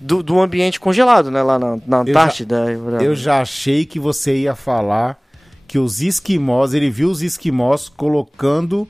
do, do ambiente congelado, né, lá na, na já- Antártida. Eu já achei que você ia falar que os esquimós, ele viu os esquimós colocando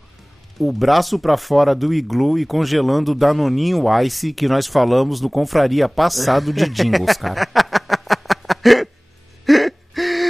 o braço pra fora do iglu e congelando o Danoninho Ice que nós falamos no confraria passado de Jingles, cara.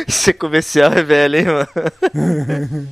Esse comercial é velho, hein, mano?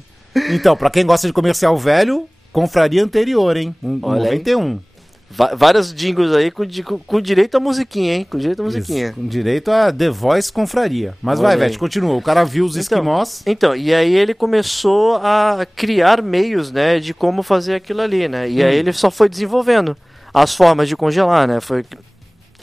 Então, pra quem gosta de comercial velho, confraria anterior, hein? Um, Olha aí. 91. Va- vários jingles aí com, com, com direito a musiquinha, hein? Com direito a musiquinha. Isso, com direito a The Voice confraria. Mas Olha vai, aí. Vete, continua. O cara viu os Então, esquimós. Então, e aí ele começou a criar meios, né, de como fazer aquilo ali, né? E aí Hum. ele só foi desenvolvendo as formas de congelar, né? Foi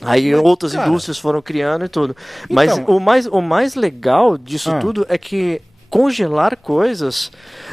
aí Mas, outras cara, indústrias foram criando e tudo. Mas Então- o mais o mais legal disso Ah. tudo é que congelar coisas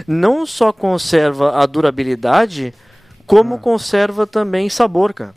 não só conserva a durabilidade, como Ah. conserva também sabor, cara.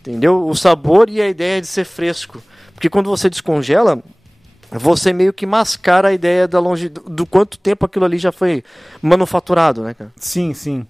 Entendeu? O sabor e a ideia de ser fresco. Porque quando você descongela, você meio que mascara a ideia da longe do, quanto tempo aquilo ali já foi manufaturado, né, cara? Sim, sim.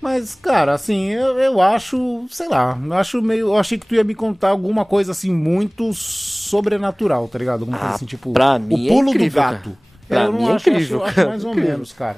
Mas, cara, assim, eu, eu acho, sei lá, eu acho meio. Eu achei que tu ia me contar alguma coisa assim muito sobrenatural, tá ligado? Alguma coisa Ah, assim, tipo. pra mim o é pulo incrível, do gato. cara. Pra eu mim não é acho, incrível, acho, acho mais ou incrível. menos, cara.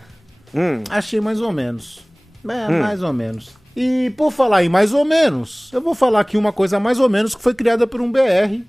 Hum, Achei mais ou menos. É, Hum. mais ou menos. E por falar em mais ou menos, eu vou falar aqui uma coisa mais ou menos que foi criada por um BR.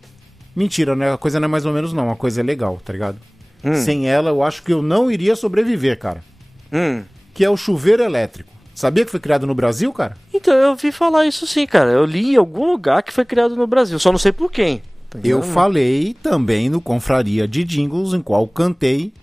Mentira, né? A coisa não é mais ou menos, não. A coisa é legal, tá ligado? Hum. Sem ela, eu acho que eu não iria sobreviver, cara. hum. Que é o chuveiro elétrico. Sabia que foi criado no Brasil, cara? Então, eu ouvi falar isso sim, cara. Eu li em algum lugar que foi criado no Brasil, só não sei por quem. Tá Eu falei também no Confraria de Jingles, em qual cantei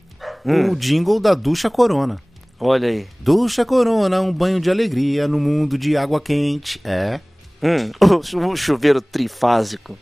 Hum. o jingle da Ducha Corona. Olha aí. Ducha Corona, um banho de alegria no mundo de água quente. É. Hum. O, chuveiro trifásico.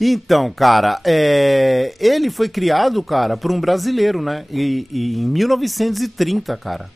Então, cara, é, ele foi criado, cara, por um brasileiro, né? E, e em 1930, cara.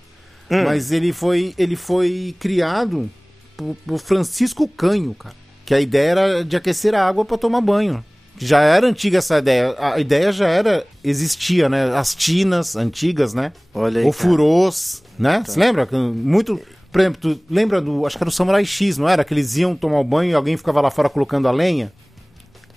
Mas ele foi, ele foi criado por, por Francisco Canho, cara. Que a ideia era de aquecer a água para tomar banho. Já era antiga essa ideia. A ideia já era, existia, né? As tinas antigas, né? Olha aí, O cara. furôs, né? Você lembra? Muito. Por exemplo, tu lembra do. Acho que era o Samurai X, não era? Que eles iam tomar o banho e alguém ficava lá fora colocando a lenha?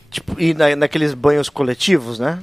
Tipo, e na- naqueles banhos coletivos, né?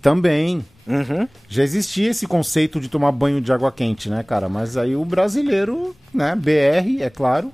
Também. Uhum. Já existia esse conceito de tomar banho de água quente, né, cara? Mas aí o brasileiro, né, BR, é claro.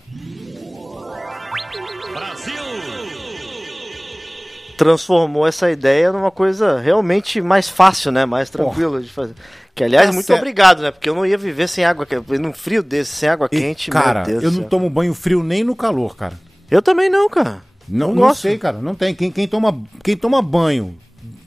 Transformou essa ideia numa coisa realmente mais fácil, né? Mais tranquila de fazer. Que, aliás, Tá muito certo. obrigado, né? Porque eu não ia viver sem água quente. Num frio desse, sem água E, quente, cara, meu Deus eu não céu. tomo banho frio nem no calor, cara. Eu também não, cara. Não, Não não sei, cara. Não tem. Quem, quem, toma, quem toma banho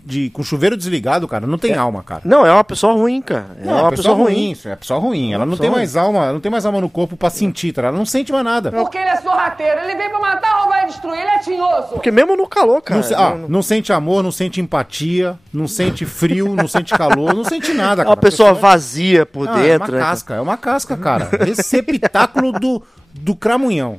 de- com chuveiro desligado, cara, não tem alma, cara. Não, é uma pessoa ruim, cara. É Não, uma é pessoa ruim. isso, é pessoa ruim. Ela não pessoa tem mais alma, ela não tem mais alma no corpo pra sentir, tá? Ela não sente mais nada. Porque ele é sorrateiro, ele veio pra matar, roubar e destruir, ele é tinhoso. Porque mesmo no calor, cara. Não, se- ah, não- não sente amor, não sente empatia, não sente frio, não sente calor, não sente nada, é cara. uma pessoa A vazia por Ah, é dentro. uma né, casca, é uma casca, cara. Receptáculo do, do cramunhão.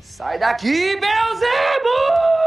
Sai daqui, Beuzebu!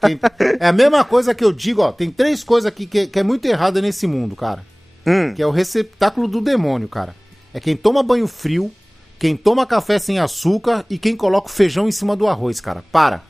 Quem- É a mesma coisa que eu digo, ó. Tem três coisas aqui que, que é muito errada nesse mundo, cara. Hum. Que é o receptáculo do demônio, cara. É quem toma banho frio, quem toma café sem açúcar e quem coloca o feijão em cima do arroz, cara. Para.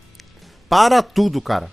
Para tudo, cara.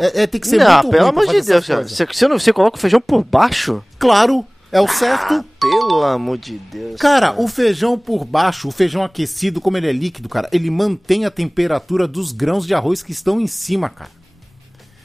É, é, tem que ser não, muito pelo ruim pra amor de fazer Deus, essas cara. coisas. Você, você, não, você coloca o feijão por baixo? Claro, é o certo. Pelo amor de Deus. Cara, o feijão por baixo, o feijão aquecido, como ele é líquido, cara, ele mantém a temperatura dos grãos de arroz que estão em cima, cara.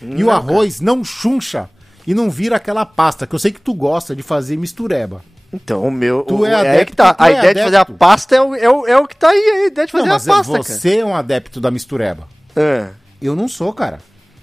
e o arroz não chuncha e não vira aquela pasta, que eu sei que tu gosta de fazer mistureba. Então, o meu. Tu o, é é adepto, que tá. A é ideia de fazer a adepto. pasta é o, é, o, é o que tá aí. A ideia de fazer não, a mas pasta, cara. você é um adepto da mistureba. É. Eu não sou, cara.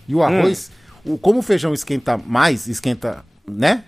E o arroz, Hum. o, como o feijão esquenta mais, esquenta, né?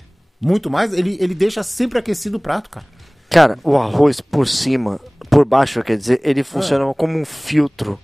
Muito mais, ele, ele deixa sempre aquecido o prato, cara. Cara, o arroz por cima, por baixo, quer dizer, ele É. funciona como um filtro.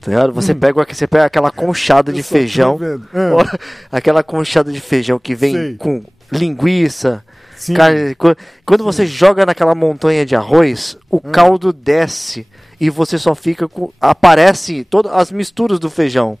Tá ligado? Você, pega, o- você pega aquela conchada de feijão. vendo. Aquela conchada de feijão que vem Sei. com linguiça. Sim. carne- qu- quando você joga naquela montanha de arroz, o Hum. caldo desce e você só fica com. Aparece todas as misturas do feijão.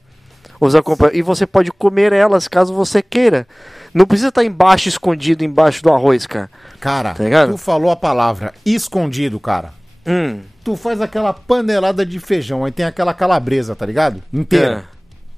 Os e você pode comer elas caso você queira. Não precisa estar embaixo, escondido embaixo do arroz, cara. Cara, Tá tu falou a palavra escondido, cara. Hum. Tu faz aquela panelada de feijão, aí tem aquela calabresa, tá ligado? Inteira.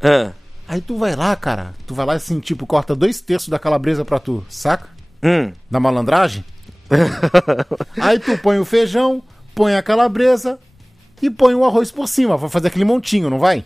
É. É. Aí tu vai lá, cara, tu vai lá assim, tipo, corta dois terços da calabresa pra tu, saca? Hum. Da malandragem. aí tu põe o feijão, põe a calabresa e põe o arroz por cima, vai fazer aquele montinho, não vai?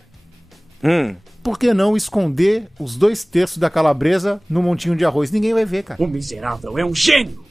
Hum. Por que não esconder os dois terços da calabresa no montinho de arroz? Ninguém vai ver, cara. O miserável é um gênio!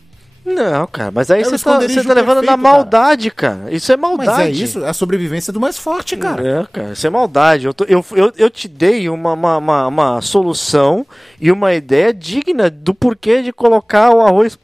Não, cara, mas aí É o você tá, você tá levando na perfeito, cara. maldade, cara. Isso é maldade. Mas é isso, é a sobrevivência do mais forte, cara. É, cara, isso é maldade. Eu, tô- eu, eu, eu te dei uma, uma, uma, uma solução e uma ideia digna do porquê de colocar o arroz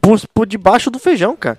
por, por debaixo do feijão, cara.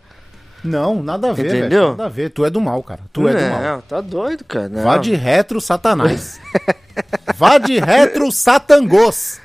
Não, nada a ver, Entendeu? velho. Nada a ver. Tu é do mal, cara. Tu é do mal. Não, tá doido, cara. Não. Vá de retro, Satanás. Vá de retro, Satangos.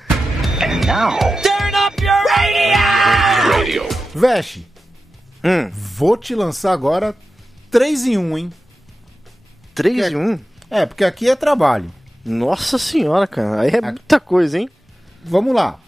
Veste, Hum, vou te lançar agora 3 em 1, hein? 3 em 1? É, porque aqui é trabalho. Nossa senhora, cara. Aí é muita coisa, hein? Vamos lá.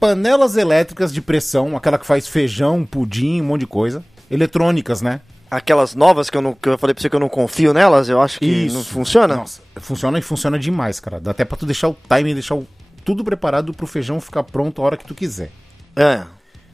Panelas elétricas de pressão, aquela que faz feijão, pudim, um monte de coisa. Eletrônicas, né? Aquelas novas que eu, não, que eu falei pra você que eu não confio nelas, eu acho que não funciona. Nossa, funciona e funciona demais, cara. Dá até pra tu deixar o timing, deixar o- tudo preparado pro feijão ficar pronto a hora que tu quiser. É.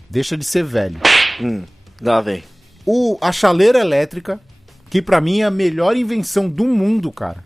Deixa de ser velho. Hum, dá, véi. O, a chaleira elétrica, que pra mim é a melhor invenção do mundo, cara.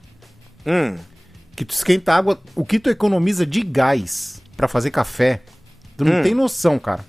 Hum. Que tu esquenta água, o que tu economiza de gás pra fazer café, tu não Hum. tem noção, cara.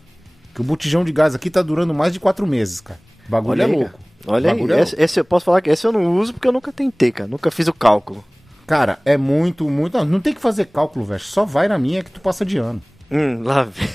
Que o botijão de gás aqui tá durando mais de quatro meses, cara. O bagulho Olha é aí, louco. cara. Olha aí, é esse, esse eu posso falar que esse eu não uso porque eu nunca tentei, cara. Nunca fiz o cálculo. Cara, é muito, muito. Não tem que fazer cálculo, velho. Só vai na minha que tu passa de ano. Hum, lá vem.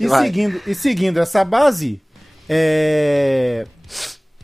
E Vai. seguindo, e seguindo essa base, é.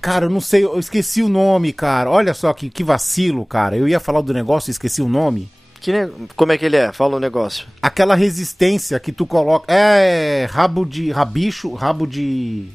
Cara, eu não sei, eu esqueci o nome, cara. Olha só que, que vacilo, cara. Eu ia falar do negócio e esqueci o nome. Que ne- Como é que ele é? Fala o negócio. Aquela resistência que tu coloca. É rabo de. Rabicho, rabo de.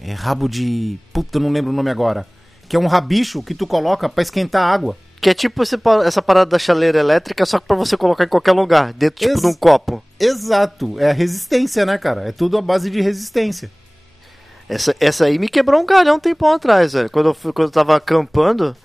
É rabo de. Puta, eu não lembro o nome agora. Que é um rabicho que tu coloca pra esquentar água. Que é tipo esse essa parada da chaleira elétrica, só que pra você colocar em qualquer lugar, dentro tipo Ex- de um copo. Exato. É a resistência, né, cara? É tudo a base de resistência. Essa, essa aí me quebrou um galhão um tempão atrás, velho. Quando eu, fui, quando eu tava acampando,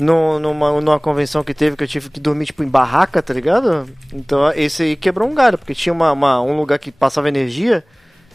no, numa, numa convenção que teve, que eu tive que dormir, tipo, em barraca, tá ligado? Então, esse aí quebrou um galho, porque tinha uma, uma- um lugar que passava energia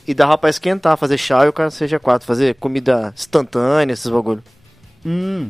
e dava pra esquentar, fazer chá e o cara seja quatro, fazer comida instantânea, esses bagulho. Hum.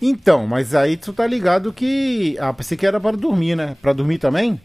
Então, mas aí tu tá ligado que. Ah, pensei que era para dormir, né? Pra dormir também?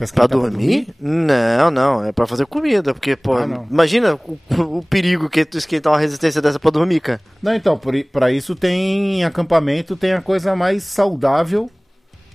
Pra, Pra esquentar dormir? Não, não, é pra fazer comida, porque, pô, Ah, imagina o, o perigo que é tu esquentar uma resistência dessa pra dormir, cara. Não, então, por, i- pra isso tem acampamento, tem a coisa mais saudável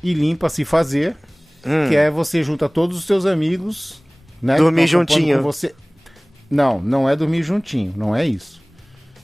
e limpa a se fazer, Hum. que é você junta todos os seus amigos, né? Dormir juntinho. Você... Não, não é dormir juntinho, não é isso.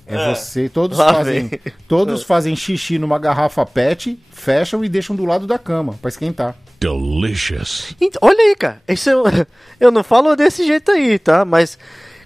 É, você, todos Lá fazem, vem. todos fazem xixi numa garrafa PET, fecham e deixam do lado da cama pra esquentar. Delicious. Olha aí, cara, isso eu, eu não falo desse jeito aí, tá? Mas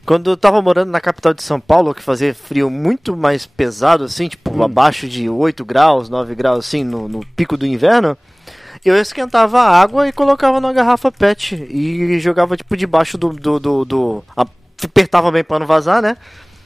quando eu tava morando na capital de São Paulo, que fazia frio muito mais pesado, assim, tipo, abaixo de 8 graus, 9 graus, assim, no, no pico do inverno, eu esquentava a água e colocava numa garrafa PET e jogava, tipo, debaixo do. do, do, do- apertava bem pra não vazar, né?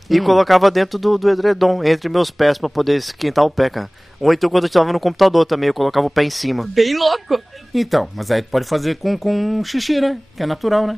E colocava dentro do, do edredom, entre meus pés, pra poder esquentar o pé, cara. Ou então quando eu tava no computador também, eu colocava o pé em cima. Bem louco. Então, mas aí tu pode fazer com, com xixi, né? Que é natural, né?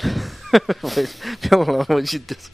Pelo amor de Deus.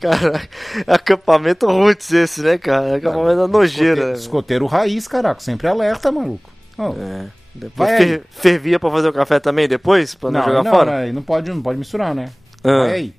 Cara, acampamento roots esse, né, cara? Acampamento da nojeira. Escoteiro, escoteiro raiz, caraca, sempre alerta, maluco. Ó, É. Depois Vai fer- fervia pra fazer o café também depois? Pra não, jogar não, fora? Não, não pode, não pode misturar, né? Ah. Vai aí.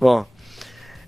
Bom.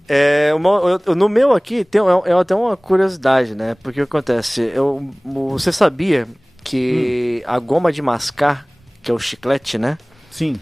É, uma- eu- no meu aqui tem é, é até uma curiosidade, né? Porque o que acontece? Eu, você sabia que Hum. a goma de mascar, que é o chiclete, né? Sim.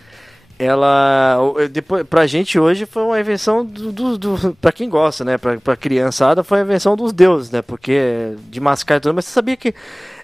ela depois pra gente hoje foi uma invenção do, do, do para quem gosta né pra, pra criançada foi a invenção dos deuses né porque de mascar e tudo mas você sabia que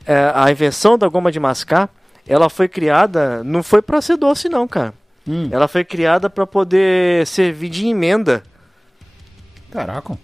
é, a invenção da goma de mascar ela foi criada não foi pra ser doce não cara Hum, ela foi criada pra poder servir de emenda Caraca.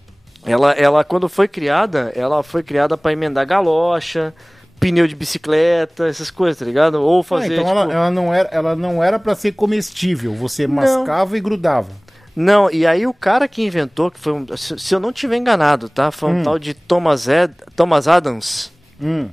ela ela quando foi criada ela foi criada pra emendar galocha pneu de bicicleta essas coisas tá ligado ou Ah, fazer então tipo, ela, ela não era, ela não era para ser comestível. Você mascava e grudava. Não, e aí o cara que inventou, que foi um, se, se eu não tiver enganado, tá? Foi um Hum. tal de Thomas, Ed, Thomas Adams, Hum.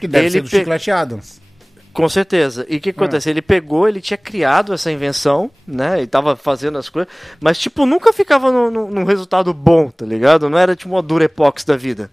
Que deve Ele ser do pe- chiclete Adams. Com certeza. E o que acontece? Ele pegou, ele tinha criado essa invenção, né? Ele tava fazendo as coisas, mas tipo, nunca ficava no- no- num resultado bom, tá ligado? Não era tipo uma Durepox da vida.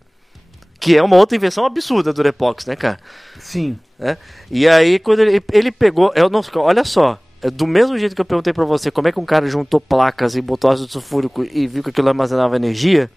Que é uma outra invenção absurda, a Durepox, né, cara? Sim. né? E aí, quando ele, ele pegou. Eu não, olha só. é Do mesmo jeito que eu perguntei pra você como é que um cara juntou placas e botou ácido sulfúrico e viu que aquilo armazenava energia,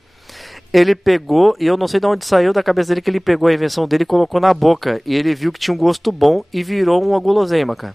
ele pegou, e eu não sei de onde saiu da cabeça dele que ele pegou a invenção dele e colocou na boca. E ele viu que tinha um gosto bom e virou uma guloseima, cara.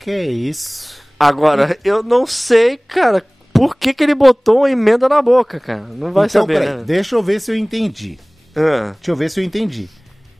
Que isso. Agora, eu não sei, cara, por que, que ele botou uma emenda na boca, cara. Não vai então, saber, peraí, né? deixa eu ver se eu entendi. Ah, Deixa eu ver se eu entendi.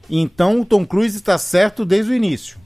Então o Tom Cruise está certo desde o início.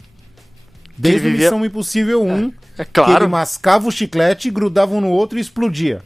Desde vivia- Missão Impossível 1, é que claro. ele mascava o chiclete, grudava um no outro e explodia.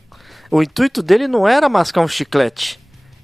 O intuito dele não era mascar um chiclete.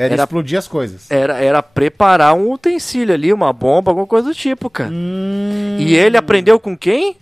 Era, Era- explodir as coisas. Era, era preparar um utensílio ali, uma bomba, alguma coisa do tipo, cara. Hum, E ele aprendeu com quem?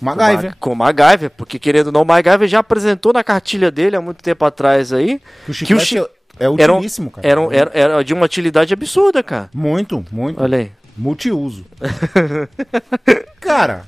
MacGyver. Com o MacGyver, porque querendo ou não, o MacGyver já apresentou na cartilha dele há muito tempo atrás aí. Que o que o chiclete chi- é era utilíssimo, cara. Era, era, era de uma utilidade absurda, cara. Muito, muito. Olha aí. Multiuso. Cara,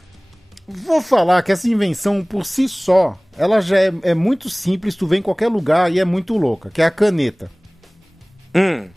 vou falar que essa invenção por si só, ela já é, é muito simples, tu vê em qualquer lugar e é muito louca, que é a caneta, Hum.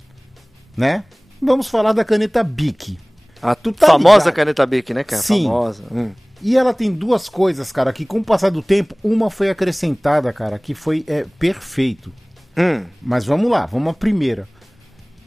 né? Vamos falar da caneta Bic. A tá famosa ligado? caneta Bic, né, cara? Sim. Famosa. Hum. E ela tem duas coisas, cara, que com o passar do tempo, uma foi acrescentada, cara, que foi é, perfeito. Hum. Mas vamos lá, vamos à primeira.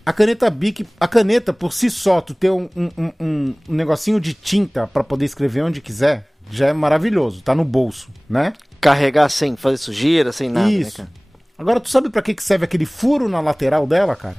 A caneta Bic, a caneta por si só, tu ter um, um, um- um- negocinho de tinta pra poder escrever onde quiser, já é maravilhoso, tá no bolso, né? Carregar sem fazer sujeira, sem nada, né, Isso. cara? Agora, tu sabe pra que, que serve aquele furo na lateral dela, cara?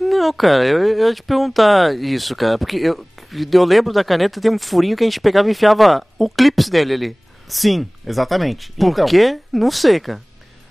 Não, cara, eu, eu ia te perguntar isso, cara. Porque eu, eu lembro da caneta, tem um furinho que a gente pegava e enfiava o clips nele ali. Sim, exatamente. Por então, quê? Não sei, cara.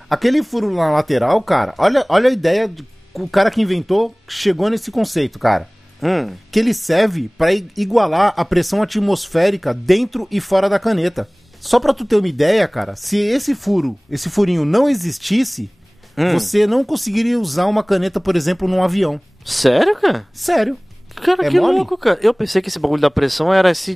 aquele furo na lateral, cara, olha, olha a ideia, de, o cara que inventou chegou nesse conceito, cara. Hum. que ele serve para igualar a pressão atmosférica dentro e fora da caneta. Só para tu ter uma ideia, cara, se esse furo, esse furinho não existisse, Hum. você não conseguiria usar uma caneta, por exemplo, num avião. Sério, cara? Sério. Cara, É que mole? louco, cara. Eu pensei que esse bagulho da pressão era se,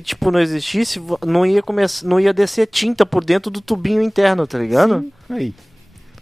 tipo, não existisse, não ia começar, não ia descer tinta por dentro do tubinho interno, tá ligado? Sim, Aí.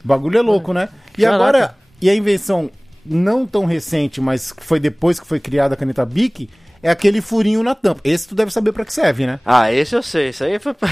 O bagulho é louco, né? E Caraca. agora, e a invenção não tão recente, mas que foi depois que foi criada a caneta Bic, é aquele furinho na tampa. Esse tu deve saber pra que serve, né? Ah, esse eu sei. Esse aí foi.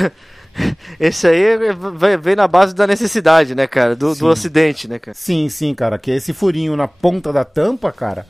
Esse aí vai- vem na base da necessidade, né, cara? Do, do acidente, né, cara? Sim, sim, cara. Que esse furinho na ponta da tampa, cara,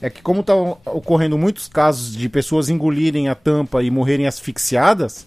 é que como tá ocorrendo muitos casos de pessoas engolirem a tampa e morrerem asfixiadas,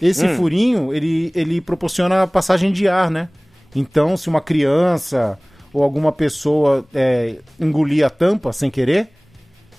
esse Hum. furinho, ele, ele proporciona a passagem de ar, né? Então, se uma criança ou alguma pessoa é, engolir a tampa sem querer,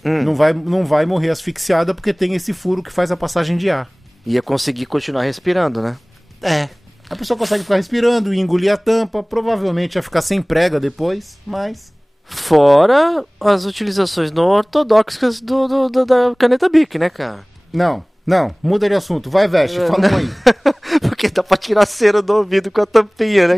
Hum. não, vai, não vai morrer asfixiada porque tem esse furo que faz a passagem de ar. Ia conseguir continuar respirando, né? É. A pessoa consegue ficar respirando e engolir a tampa, provavelmente ia ficar sem prega depois, mas... Fora as utilizações não ortodoxas do, do- do- da caneta Bic, né, cara? Não, não, muda de assunto. Vai, veste, É, fala não. aí. Porque dá pra tirar cera do ouvido com a tampinha, né,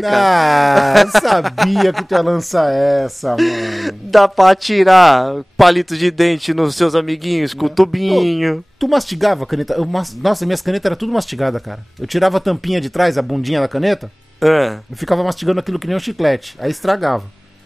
cara? Ah, sabia que tu ia lançar essa, mano. Dá pra tirar palito de dente nos seus amiguinhos com o tubinho. Tu mastigava a caneta? Eu mas- Nossa, minhas canetas eram tudo mastigada, cara. Eu tirava a tampinha de trás, a bundinha da caneta, Ah, e ficava mastigando aquilo que nem um chiclete. Aí estragava.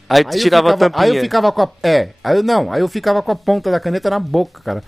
Aí tu Aí eu tirava ficava- a tampinha. Aí eu ficava com a. É, aí eu não, aí eu ficava com a ponta da caneta na boca, cara.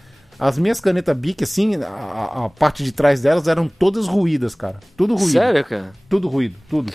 As minhas canetas Bic, assim, a, a- parte de trás delas eram todas ruídas, cara. Tudo ruído. Sério, cara? Tudo ruído, tudo.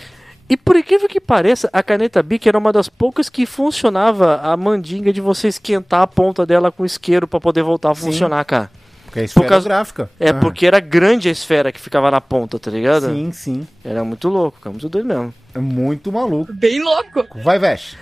E por incrível que pareça, a caneta Bic era uma das poucas que funcionava a mandinga de você esquentar a ponta dela com isqueiro pra poder voltar a Sim. funcionar, cara. Porque é esfera causa- gráfica. É Ah, porque era grande a esfera que ficava na ponta, tá ligado? Sim, sim. Era muito louco, cara, muito doido mesmo. É muito maluco. Bem louco. Vai, veste.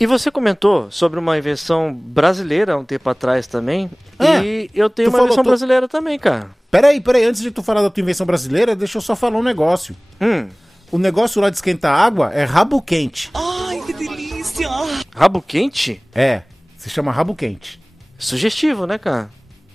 E você comentou sobre uma invenção brasileira há um tempo atrás também. É, e eu tenho tu uma falou, invenção tu- brasileira também, cara. Peraí, peraí, antes de tu falar da tua invenção brasileira, deixa eu só falar um negócio. Hum, O negócio lá de esquentar água é rabo quente. Ai, que delícia. rabo quente? É, se chama rabo quente. Sugestivo, né, cara?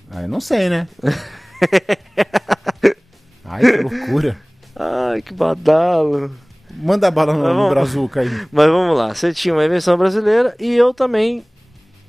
Ah, eu não sei, né? Ai, que loucura. Ai, que badalo. Manda bala no, Mas no vamos- brazuca aí. Mas vamos lá, você tinha uma invenção brasileira e eu também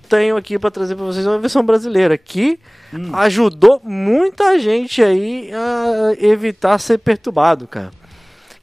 tenho aqui pra trazer pra vocês uma invenção brasileira que Hum. ajudou muita gente aí a evitar ser perturbado, cara.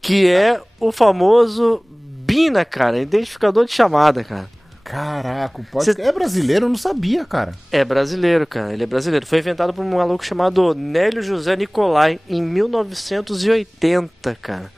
Que é o famoso BINA, cara, identificador de chamada, cara. Caraca, pode... Cê- é brasileiro? Eu não sabia, cara. É brasileiro, cara. Ele é brasileiro. Foi inventado por um maluco chamado Nélio José Nicolai em 1980, cara.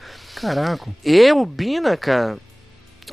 Caraca. E o Bina, cara,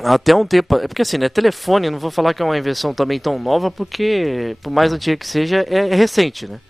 até um tempo. É porque assim, né? Telefone, não vou falar que é uma invenção também tão nova, porque, por mais antiga que seja, é, é recente, né?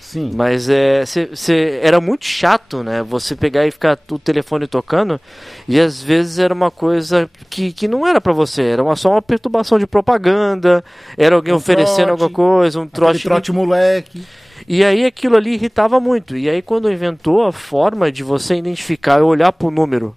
Sim. Mas é, cê, cê- era muito chato, né? Você pegar e ficar o telefone tocando, e às vezes era uma coisa que, que não era pra você, era uma, só uma perturbação de propaganda, era alguém Um oferecendo trote, alguma coisa, um trote. trote moleque. E aí aquilo ali irritava muito. E aí quando inventou a forma de você identificar, olhar pro número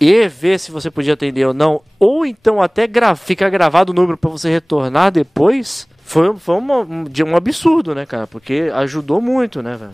e ver se você podia atender ou não, ou então até gra ficar gravado o número para você retornar depois, foi, foi uma- um, um absurdo, né, cara? Porque ajudou muito, né, velho?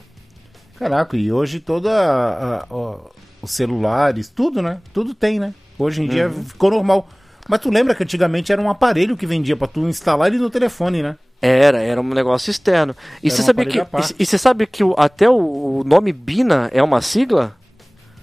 Caraca, e hoje toda a- a- ó, os celulares, tudo, né? Tudo tem, né? Hoje em dia Uhum. ficou normal. Mas tu lembra que antigamente era um aparelho que vendia pra tu instalar ele no telefone, né? Era, era um negócio externo. E Era você sabia que e, e você sabe que o- até o, o nome Bina é uma sigla?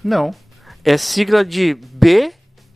Não. É sigla de B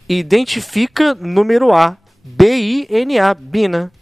identifica número A. B-I-N-A, Bina.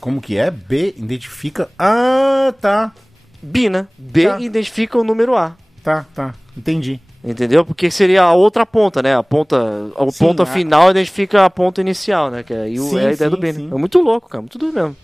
Como que é? B identifica. Ah, tá. Bina. B Tá. identifica o número A. Tá, tá. Entendi. Entendeu? Porque seria a outra ponta, né? A ponta, a Sim, ponta a- final identifica a ponta inicial, né? Que é, aí o- Sim, é a ideia sim, do Bina. sim. É muito louco, cara. Muito doido mesmo.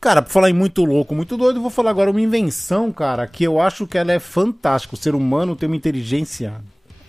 Cara, pra falar em muito louco, muito doido, eu vou falar agora uma invenção, cara, que eu acho que ela é fantástica. O ser humano tem uma inteligência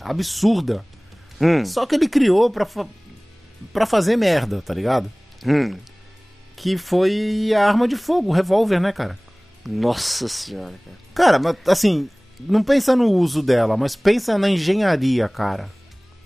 absurda. Hum, Só que ele criou pra, fa pra fazer merda, tá ligado? hum. Que foi a arma de fogo, o revólver, né, cara? Nossa senhora, cara. Cara, mas assim, não pensa no uso dela, mas pensa na engenharia, cara.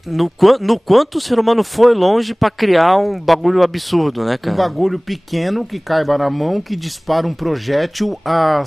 No, no quanto o ser humano foi longe pra criar um bagulho absurdo, né, cara? Um bagulho pequeno que caiba na mão que dispara um projétil a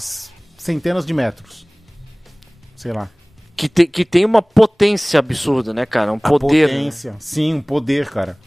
centenas de metros. Sei lá. Que, te- que tem uma potência absurda, né, cara? Um A poder. né? potência. Sim, um poder, cara.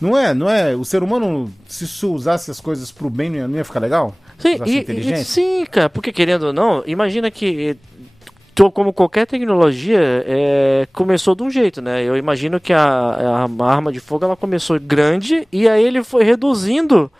Não é, não é. O ser humano, se isso usasse as coisas pro bem, não ia, não ia ficar legal? Sim, e- e- sim, cara, porque querendo ou não, imagina que como qualquer tecnologia é, começou de um jeito, né? Eu imagino que a, a arma de fogo ela começou grande e aí ele foi reduzindo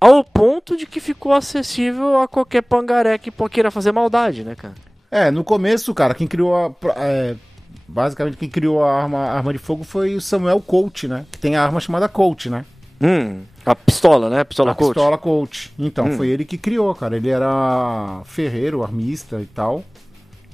ao ponto de que ficou acessível a qualquer pangaré que queira fazer maldade, né, cara? É, no começo, cara, quem criou a. é, basicamente, quem criou a arma, a arma de fogo foi o Samuel Colt, né? Que tem a arma chamada Colt, né? Hum, a pistola, né? A pistola a Colt. pistola Colt. Então, Hum. foi ele que criou, cara. Ele era ferreiro, armista e tal.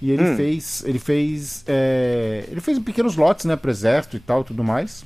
E ele Hum. fez. Ele fez. é, ele fez pequenos lotes, né? Pro exército e tal, tudo mais.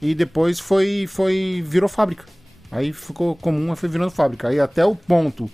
E depois foi. foi. virou fábrica. Aí ficou comum, foi virando fábrica. Aí até o ponto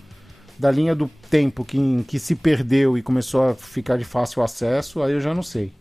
da linha do tempo que, em que se perdeu e começou a ficar de fácil acesso, aí eu já não sei.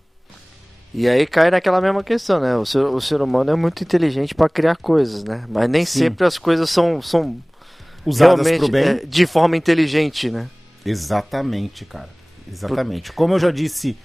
E aí cai naquela mesma questão, né? O ser, o ser humano é muito inteligente pra criar coisas, né? Mas nem Sim. sempre as coisas são, são Usadas pro bem. é, de forma inteligente, né? Exatamente, cara. Exatamente. Como eu já disse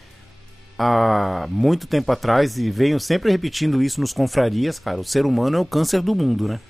há muito tempo atrás e venho sempre repetindo isso nos confrarias, cara, o ser humano é o câncer do mundo, né?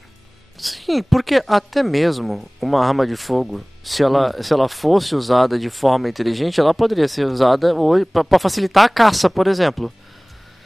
Sim, porque até mesmo uma arma de fogo, se ela, se ela fosse usada de forma inteligente, ela poderia ser usada para facilitar a caça, por exemplo.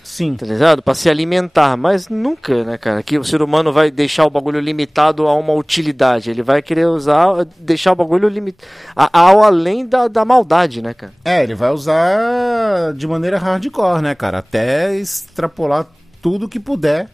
Sim. Tá ligado? Pra se alimentar, mas nunca, né, cara? Que o ser humano vai deixar o bagulho limitado a uma utilidade. Ele vai querer usar, deixar o bagulho limitado ao além da, da maldade, né, cara? É, ele vai usar de maneira hardcore, né, cara? Até extrapolar tudo que puder.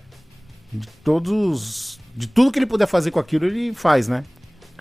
De todos. De tudo que ele puder fazer com aquilo, ele faz, né?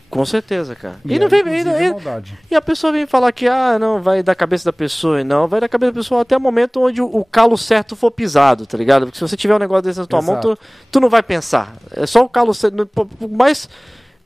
Com certeza, cara. E, é, não vem, e- a e- e a pessoa vem falar que, ah, não, vai da cabeça da pessoa. e Não, vai da cabeça da pessoa até o momento onde o, o calo certo for pisado, tá ligado? Porque se você tiver um negócio desse na tua mão, Exato. tu, tu não vai pensar. É só o calo certo. Por mais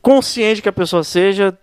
consciente que a pessoa seja,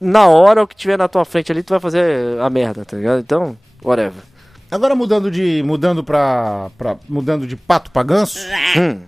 na hora o que tiver na tua frente ali, tu vai fazer a merda, tá ligado? Então, whatever. Agora mudando de. mudando pra. pra mudando de pato pra ganso. Hum.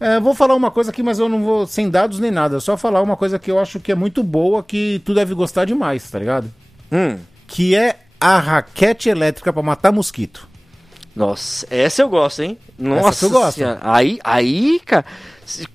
É, vou falar uma coisa aqui, mas eu não vou sem dados nem nada. Só falar uma coisa que eu acho que é muito boa, que tu deve gostar demais, tá ligado? Hum. Que é a raquete elétrica pra matar mosquito. Nossa, essa eu gosto, hein? Nossa, tu gosta? Senhora. Aí, aí, cara,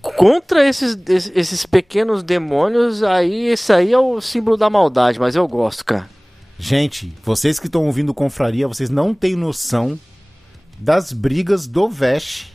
contra esses, esses, esses pequenos demônios, aí esse aí é o símbolo da maldade, mas eu gosto, cara. Gente, vocês que estão ouvindo Confraria, vocês não têm noção das brigas do Vesh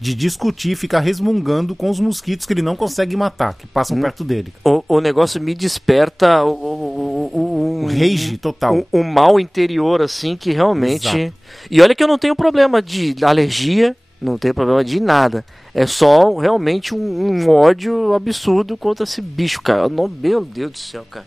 de discutir, ficar resmungando com os mosquitos que ele não consegue matar, que passam perto dele. O, o negócio me desperta o, o, o, O rage total. um mal interior, assim, que realmente. Exato. E olha que eu não tenho problema de alergia, não tenho problema de nada. É só realmente um, um ódio absurdo contra esse bicho, cara. Não, meu Deus do céu, cara.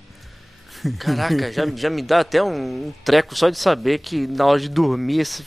Caraca, já, já me dá até um, um treco só de saber que na hora de dormir esse-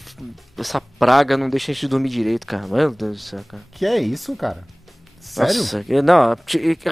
essa praga não deixa a gente dormir direito, cara. Meu Deus do céu, cara. Que é isso, cara? Sério? Nossa, que- não,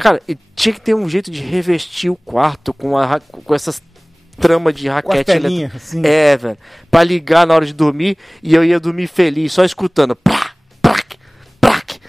cara, tinha que ter um jeito de revestir o quarto com, a, com essas tramas de raquete elétrica. assim. É, velho. Pra ligar na hora de dormir e eu ia dormir feliz, só escutando. Plá, plac, plac,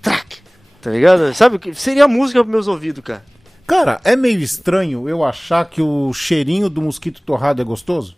trac. Tá ligado? Sabe o que? Seria música pros meus ouvidos, cara. Cara, é meio estranho eu achar que o cheirinho do mosquito torrado é gostoso?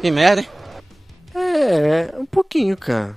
Que merda, hein? É, um pouquinho, cara.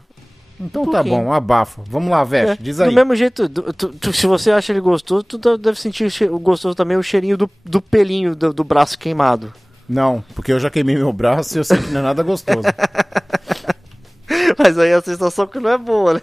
Então Um tá bom, abafa. Vamos lá, Vesh, É, diz Do aí. mesmo jeito, do- tu- tu- se você acha ele gostoso, tu deve sentir gostoso também o cheirinho do, do pelinho do, do braço queimado. Não, porque eu já queimei meu braço e eu sei que não é nada gostoso. Mas aí a sensação que não é boa, né?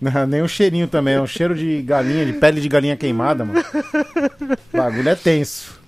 Não, Nem o cheirinho também, é um cheiro de galinha, de pele de galinha queimada, mano. O bagulho é tenso.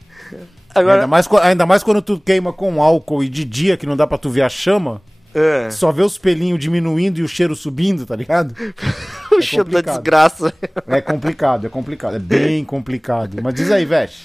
Agora, Ainda, mais, ainda mais quando tu queima com álcool e de dia que não dá pra tu ver a chama, é, só vê os pelinhos diminuindo e o cheiro subindo, tá ligado? o cheiro da desgraça. É complicado, é complicado, é bem complicado. Mas diz aí, Vesh.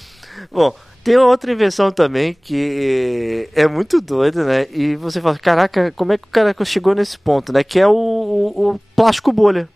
Bom, tem outra invenção também que é muito doida, né? E você fala, caraca, como é que o cara chegou nesse ponto, né? Que é o, o- o plástico bolha.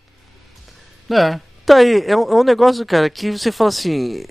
É. Tá aí, é um, é um negócio, cara, que você fala assim,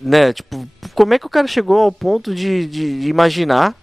né? Tipo, como é que o cara chegou ao ponto de, de- de imaginar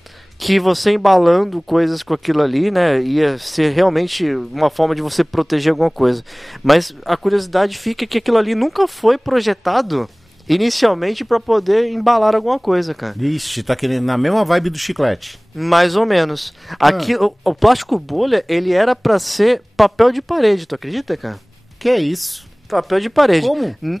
que você embalando coisas com aquilo ali, né, ia ser realmente uma forma de você proteger alguma coisa. Mas a curiosidade fica que aquilo ali nunca foi projetado inicialmente para poder embalar alguma coisa, cara. Ixi, tá querendo na mesma vibe do chiclete. Mais ou menos. Aqui, o, o plástico bolha, ele era para ser papel de parede, tu acredita, cara? Que é isso? Papel de parede. Como? N-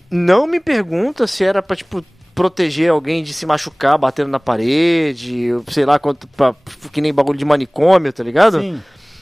não me pergunta se era pra, tipo, proteger alguém de se machucar batendo na parede, sei lá, quanto pra, que nem bagulho de manicômio, tá ligado? Sim.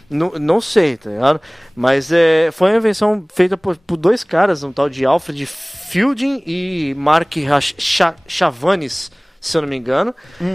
Não, não sei, tá ligado? Mas é, foi uma invenção feita por, por dois caras, um tal de Alfred Fielding e Mark Rach- Cha- Chavanis, se eu não me engano.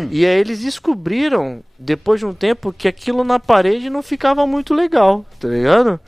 E aí eles descobriram, depois de um tempo, que aquilo na parede não ficava muito legal, tá ligado?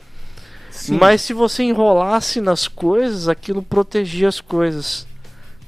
Mas se você enrolasse nas coisas, aquilo protegia as coisas.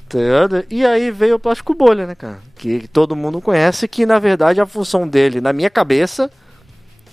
Tá ligado? E aí veio o plástico bolha, né, cara? Que todo mundo conhece, que na verdade a função dele, na minha cabeça,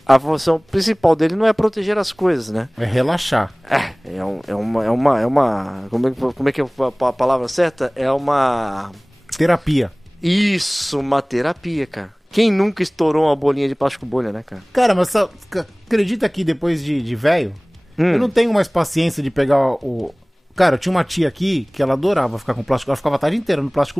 a função principal dele não é proteger as coisas, né? É relaxar. É, é, um- é uma. É uma, é uma como, é, que- como é que é a, a palavra certa? É uma. Terapia. Isso, uma terapia, cara. Quem nunca estourou uma bolinha de plástico bolha, né, cara? Cara, mas acredita que depois de, de velho, eu não tenho mais paciência de pegar o. Cara, eu tinha uma tia aqui que ela adorava ficar com plástico. Ela ficava a tarde inteira no plástico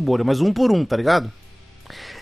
bolha, mas um por um, tá ligado?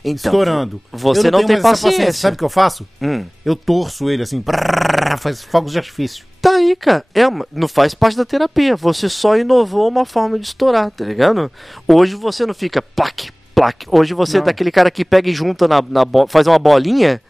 Então, Estourando. você Eu não tenho tem essa paciência. Sabe o que eu faço? Hum. Eu torço ele assim, prrr, faz fogos de artifício. Tá aí, cara. É uma- não faz parte da terapia. Você só inovou uma forma de estourar, tá ligado? Hoje você não fica plaque, plaque. Hoje você é Não. daquele cara que pega e junta na, na bo- faz uma bolinha,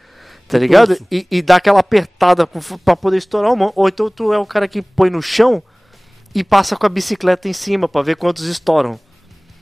tá ligado? E, e dá aquela apertada com- pra poder estourar o mão. Ou então tu é o cara que põe no chão e passa com a bicicleta em cima pra ver quantos estouram.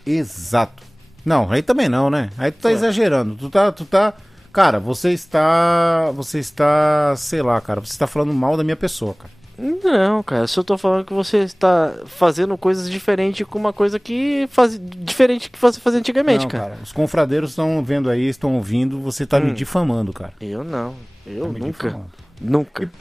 Exato. Não, aí também não, né? Aí tu tá É. exagerando. Tu tá, tu tá. Cara, você está. Você está. Sei lá, cara. Você está falando mal da minha pessoa, cara. Não, cara, só tô falando que você está fazendo coisas diferentes com uma coisa que faz diferente que você fazia antigamente, não, cara. Os confradeiros estão vendo aí, estão ouvindo. Você tá me Hum. difamando, cara. Eu não. Eu Tá me nunca. difamando. Nunca.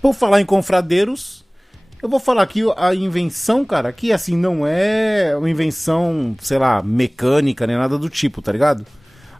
Por falar em confradeiros, eu vou falar aqui a invenção, cara, que assim não é uma invenção, sei lá, mecânica nem nada do tipo, tá ligado?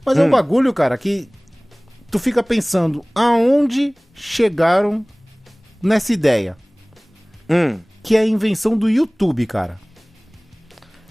Mas é um bagulho, cara, que tu fica pensando aonde chegaram nessa ideia, Hum. que é a invenção do YouTube, cara.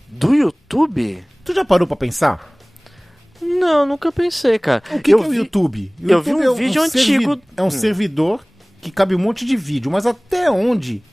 Do YouTube? Tu já parou pra pensar? Não, nunca pensei, cara. O que, eu que é o YouTube? O eu vi um é vídeo servi- antigo- É um Hum. servidor que cabe um monte de vídeo, mas até onde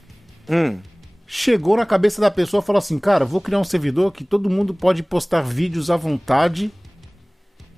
Hum. chegou na cabeça da pessoa e falou assim, cara, vou criar um servidor que todo mundo pode postar vídeos à vontade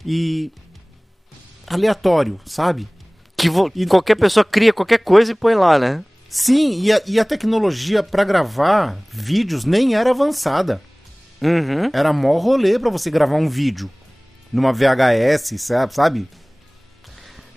e aleatório, sabe? Que vo- E- qualquer pessoa cria qualquer coisa e põe lá, né? Sim, e a, e a tecnologia pra gravar vídeos nem era avançada. Uhum. Era mó rolê pra você gravar um vídeo numa VHS, sabe?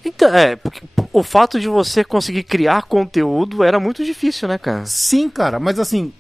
Então, é, porque o fato de você conseguir criar conteúdo era muito difícil, né, cara? Sim, cara, mas assim,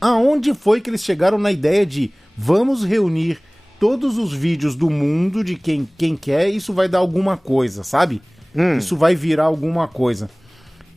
aonde foi que eles chegaram na ideia de vamos reunir todos os vídeos do mundo de quem, quem quer, isso vai dar alguma coisa, sabe? Hum. Isso vai virar alguma coisa.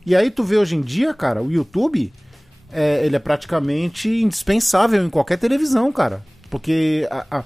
E aí tu vê hoje em dia, cara, o YouTube, é, ele é praticamente indispensável em qualquer televisão, cara. Porque a, a,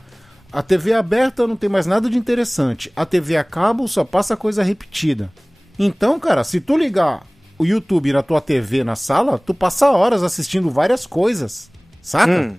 a TV aberta não tem mais nada de interessante. A TV a cabo só passa coisa repetida. Então, cara, se tu ligar o YouTube na tua TV na sala, tu passa horas assistindo várias coisas, saca? Hum.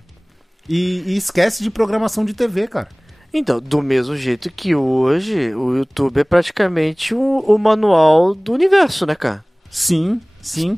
E, e esquece de programação de TV, cara. Então, do mesmo jeito que hoje o YouTube é praticamente o, o manual do universo, né, cara? Sim, sim.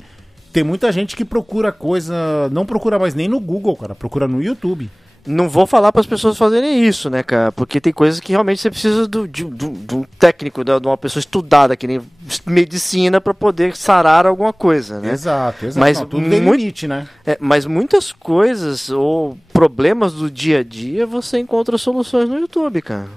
Tem muita gente que procura coisa. Não procura mais nem no Google, cara. Procura no YouTube. Não vou falar para as pessoas fazerem isso, né, cara? Porque tem coisas que realmente você precisa do, de, do- de um técnico, de uma pessoa estudada, que nem medicina, para poder sarar alguma coisa, né? Exato, exato. Mas Não, muito- limite, né? É, mas muitas coisas ou problemas do dia a dia você encontra soluções no YouTube, cara.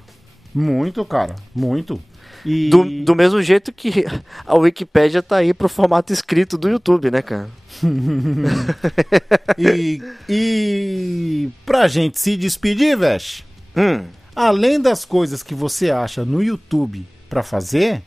Muito, cara. Muito. E... Do, do mesmo jeito que a Wikipédia tá aí pro formato escrito do YouTube, né, cara? E, e pra gente se despedir, Vesh, Hum. além das coisas que você acha no YouTube pra fazer,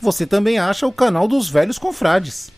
você também acha o canal dos velhos confrades.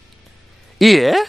E é?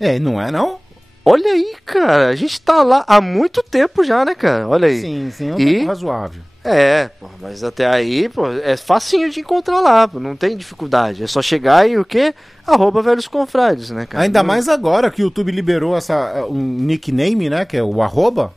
É, não é não? Olha aí, cara. A gente tá lá há muito tempo já, né, cara? Olha aí. Sim, sim, é um E? tempo razoável. É, pô, mas até aí, pô, é facinho de encontrar lá, pô, não tem dificuldade. É só chegar e o quê? Arroba velhos confrades, né, cara? Ainda Não- mais agora que o YouTube liberou essa, um nickname, né? Que é o arroba.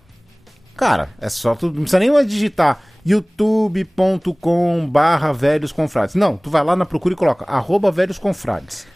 Cara, é só tu. Não precisa nem mais digitar youtube.com barra velhos confrades. Não, tu vai lá na procura e coloca arroba velhos confrades.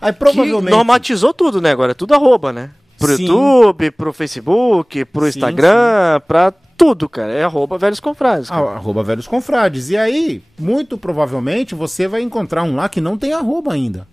Aí Que provavelmente. normatizou tudo, né? Agora é tudo arroba, né? Pro Sim. YouTube, pro Facebook, pro Sim, Instagram, pra tudo, cara. É arroba velhos confrades. cara. Ah, arroba velhos confrades. E aí, muito provavelmente, você vai encontrar um lá que não tem arroba ainda.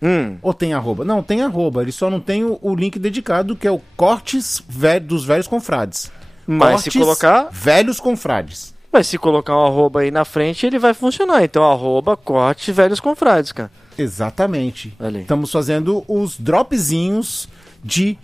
Hum, Ou tem arroba? Não, tem arroba. Ele só não tem o, o link dedicado, que é o Cortes Vé- dos Velhos Confrades. mas se Cortes colocar, Velhos Confrades. mas se colocar um arroba aí na frente, ele vai funcionar. Então, arroba corte velhos confrades, cara. Exatamente. Aí. Estamos fazendo os dropzinhos de.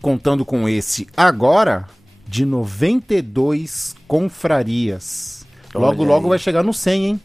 Contando com esse agora, de 92 confrarias. Logo, Olha logo aí. vai chegar no 100, hein?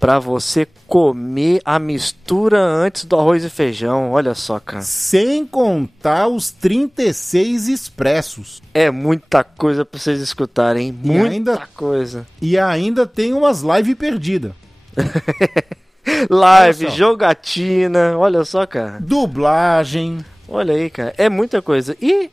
Pra você comer a mistura antes do arroz e feijão. Olha só, cara. Sem contar os 36 expressos. É muita coisa pra vocês escutarem. hein? E Muita ainda- coisa. E ainda tem umas live perdidas. Live, jogatina. Olha só, cara. Dublagem. Olha aí, cara. É muita coisa. E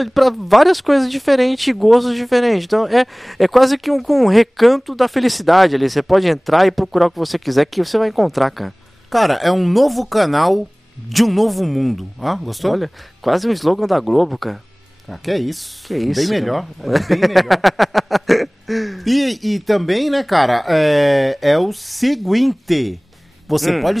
pra várias coisas diferentes, e gostos diferentes. Então é, é quase que um, um recanto da felicidade ali. Você pode entrar e procurar o que você quiser, que você vai encontrar, cara. Cara, é um novo canal de um novo mundo. Ah, gostou? Olha, quase um slogan da Globo, cara. Ah, que é isso. Que isso, Bem cara. melhor. É bem melhor. e, e também, né, cara, é, é o seguinte. Você Hum. pode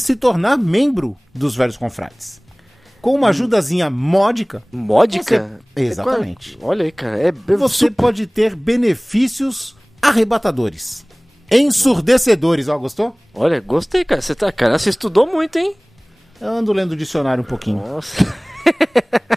se tornar membro dos Velhos Confrades. Com uma ajudazinha módica, Módica? Você- Exatamente. Olha aí, cara. É você super- pode ter benefícios arrebatadores. Ensurdecedores, ó, gostou? Olha, gostei, cara. Você tá, cara, você estudou muito, hein? Eu ando lendo o dicionário um pouquinho. Nossa.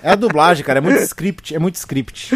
É a dublagem, cara, é muito script, é muito script.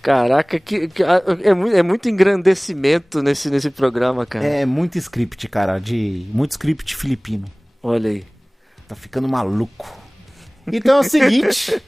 Caraca, que, que- é, muito, é muito engrandecimento nesse, nesse programa, cara. É muito script, cara, de muito script filipino. Olha aí. Tá ficando maluco. Então é o seguinte.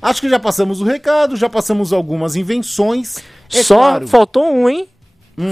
acho que já passamos o recado, já passamos algumas invenções. É Só claro, Hum. faltou um, hein?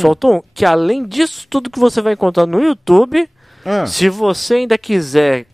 Faltou um. Que além disso tudo que você vai encontrar no YouTube, Ah, se você ainda quiser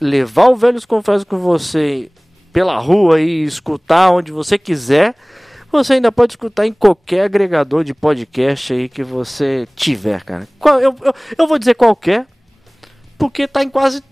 levar o Velhos Confrades com você pela rua e escutar onde você quiser, você ainda pode escutar em qualquer agregador de podcast aí que você tiver, cara. Eu, eu, eu vou dizer qualquer, porque tá em quase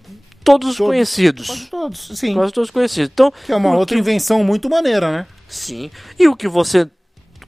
todos os Todos. conhecidos. quase todos, sim. Quase todos conhecidos. Então, Que é uma outra que- invenção muito maneira, né? Sim. E o que você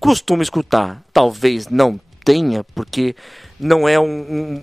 costuma escutar, talvez não tenha, porque não é um,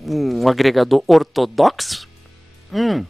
um- um agregador ortodoxo. Hum,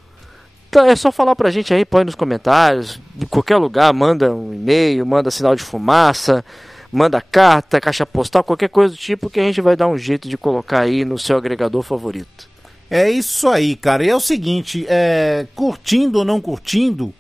Então é só falar pra gente aí, põe nos comentários, em qualquer lugar, manda um e-mail, manda sinal de fumaça, manda carta, caixa postal, qualquer coisa do tipo que a gente vai dar um jeito de colocar aí no seu agregador favorito. É isso aí, cara. E é o seguinte, é, curtindo ou não curtindo,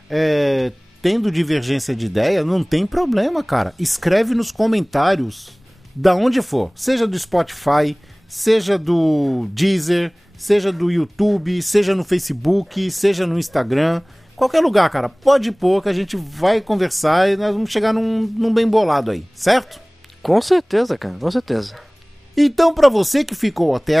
é, tendo divergência de ideia, não tem problema, cara. Escreve nos comentários da onde for, seja do Spotify, seja do Deezer, seja do YouTube, seja no Facebook, seja no Instagram, qualquer lugar, cara. Pode pôr que a gente vai conversar e nós vamos chegar num, num bem bolado aí, certo? Com certeza, cara, com certeza. Então, para você que ficou até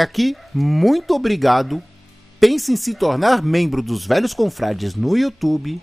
aqui, muito obrigado. Pense em se tornar membro dos Velhos Confrades no YouTube.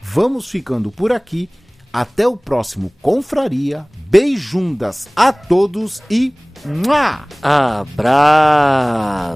Vamos ficando por aqui. Até o próximo Confraria. Beijundas a todos e. Mua!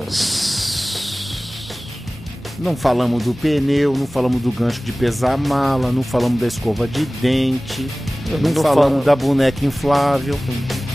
Abraço. Não falamos do pneu, não falamos do gancho de pesar a mala, não falamos da escova de dente, não, Não falamos falamos. da boneca inflável.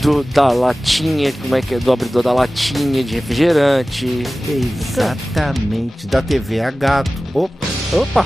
Do, da latinha, como é que é? Do abridor da latinha de refrigerante. Exatamente, da TV a gato. Opa, Opa!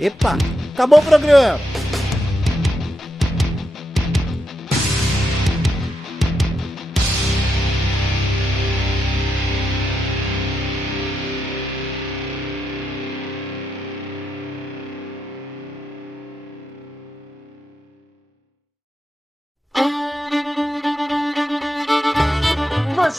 epa, acabou o programa!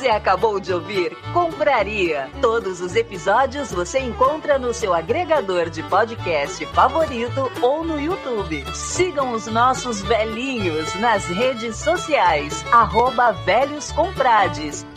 Você acabou de ouvir Compraria. Todos os episódios você encontra no seu agregador de podcast favorito ou no YouTube. Sigam os nossos velhinhos nas redes sociais, arroba.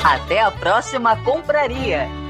Até a próxima Compraria.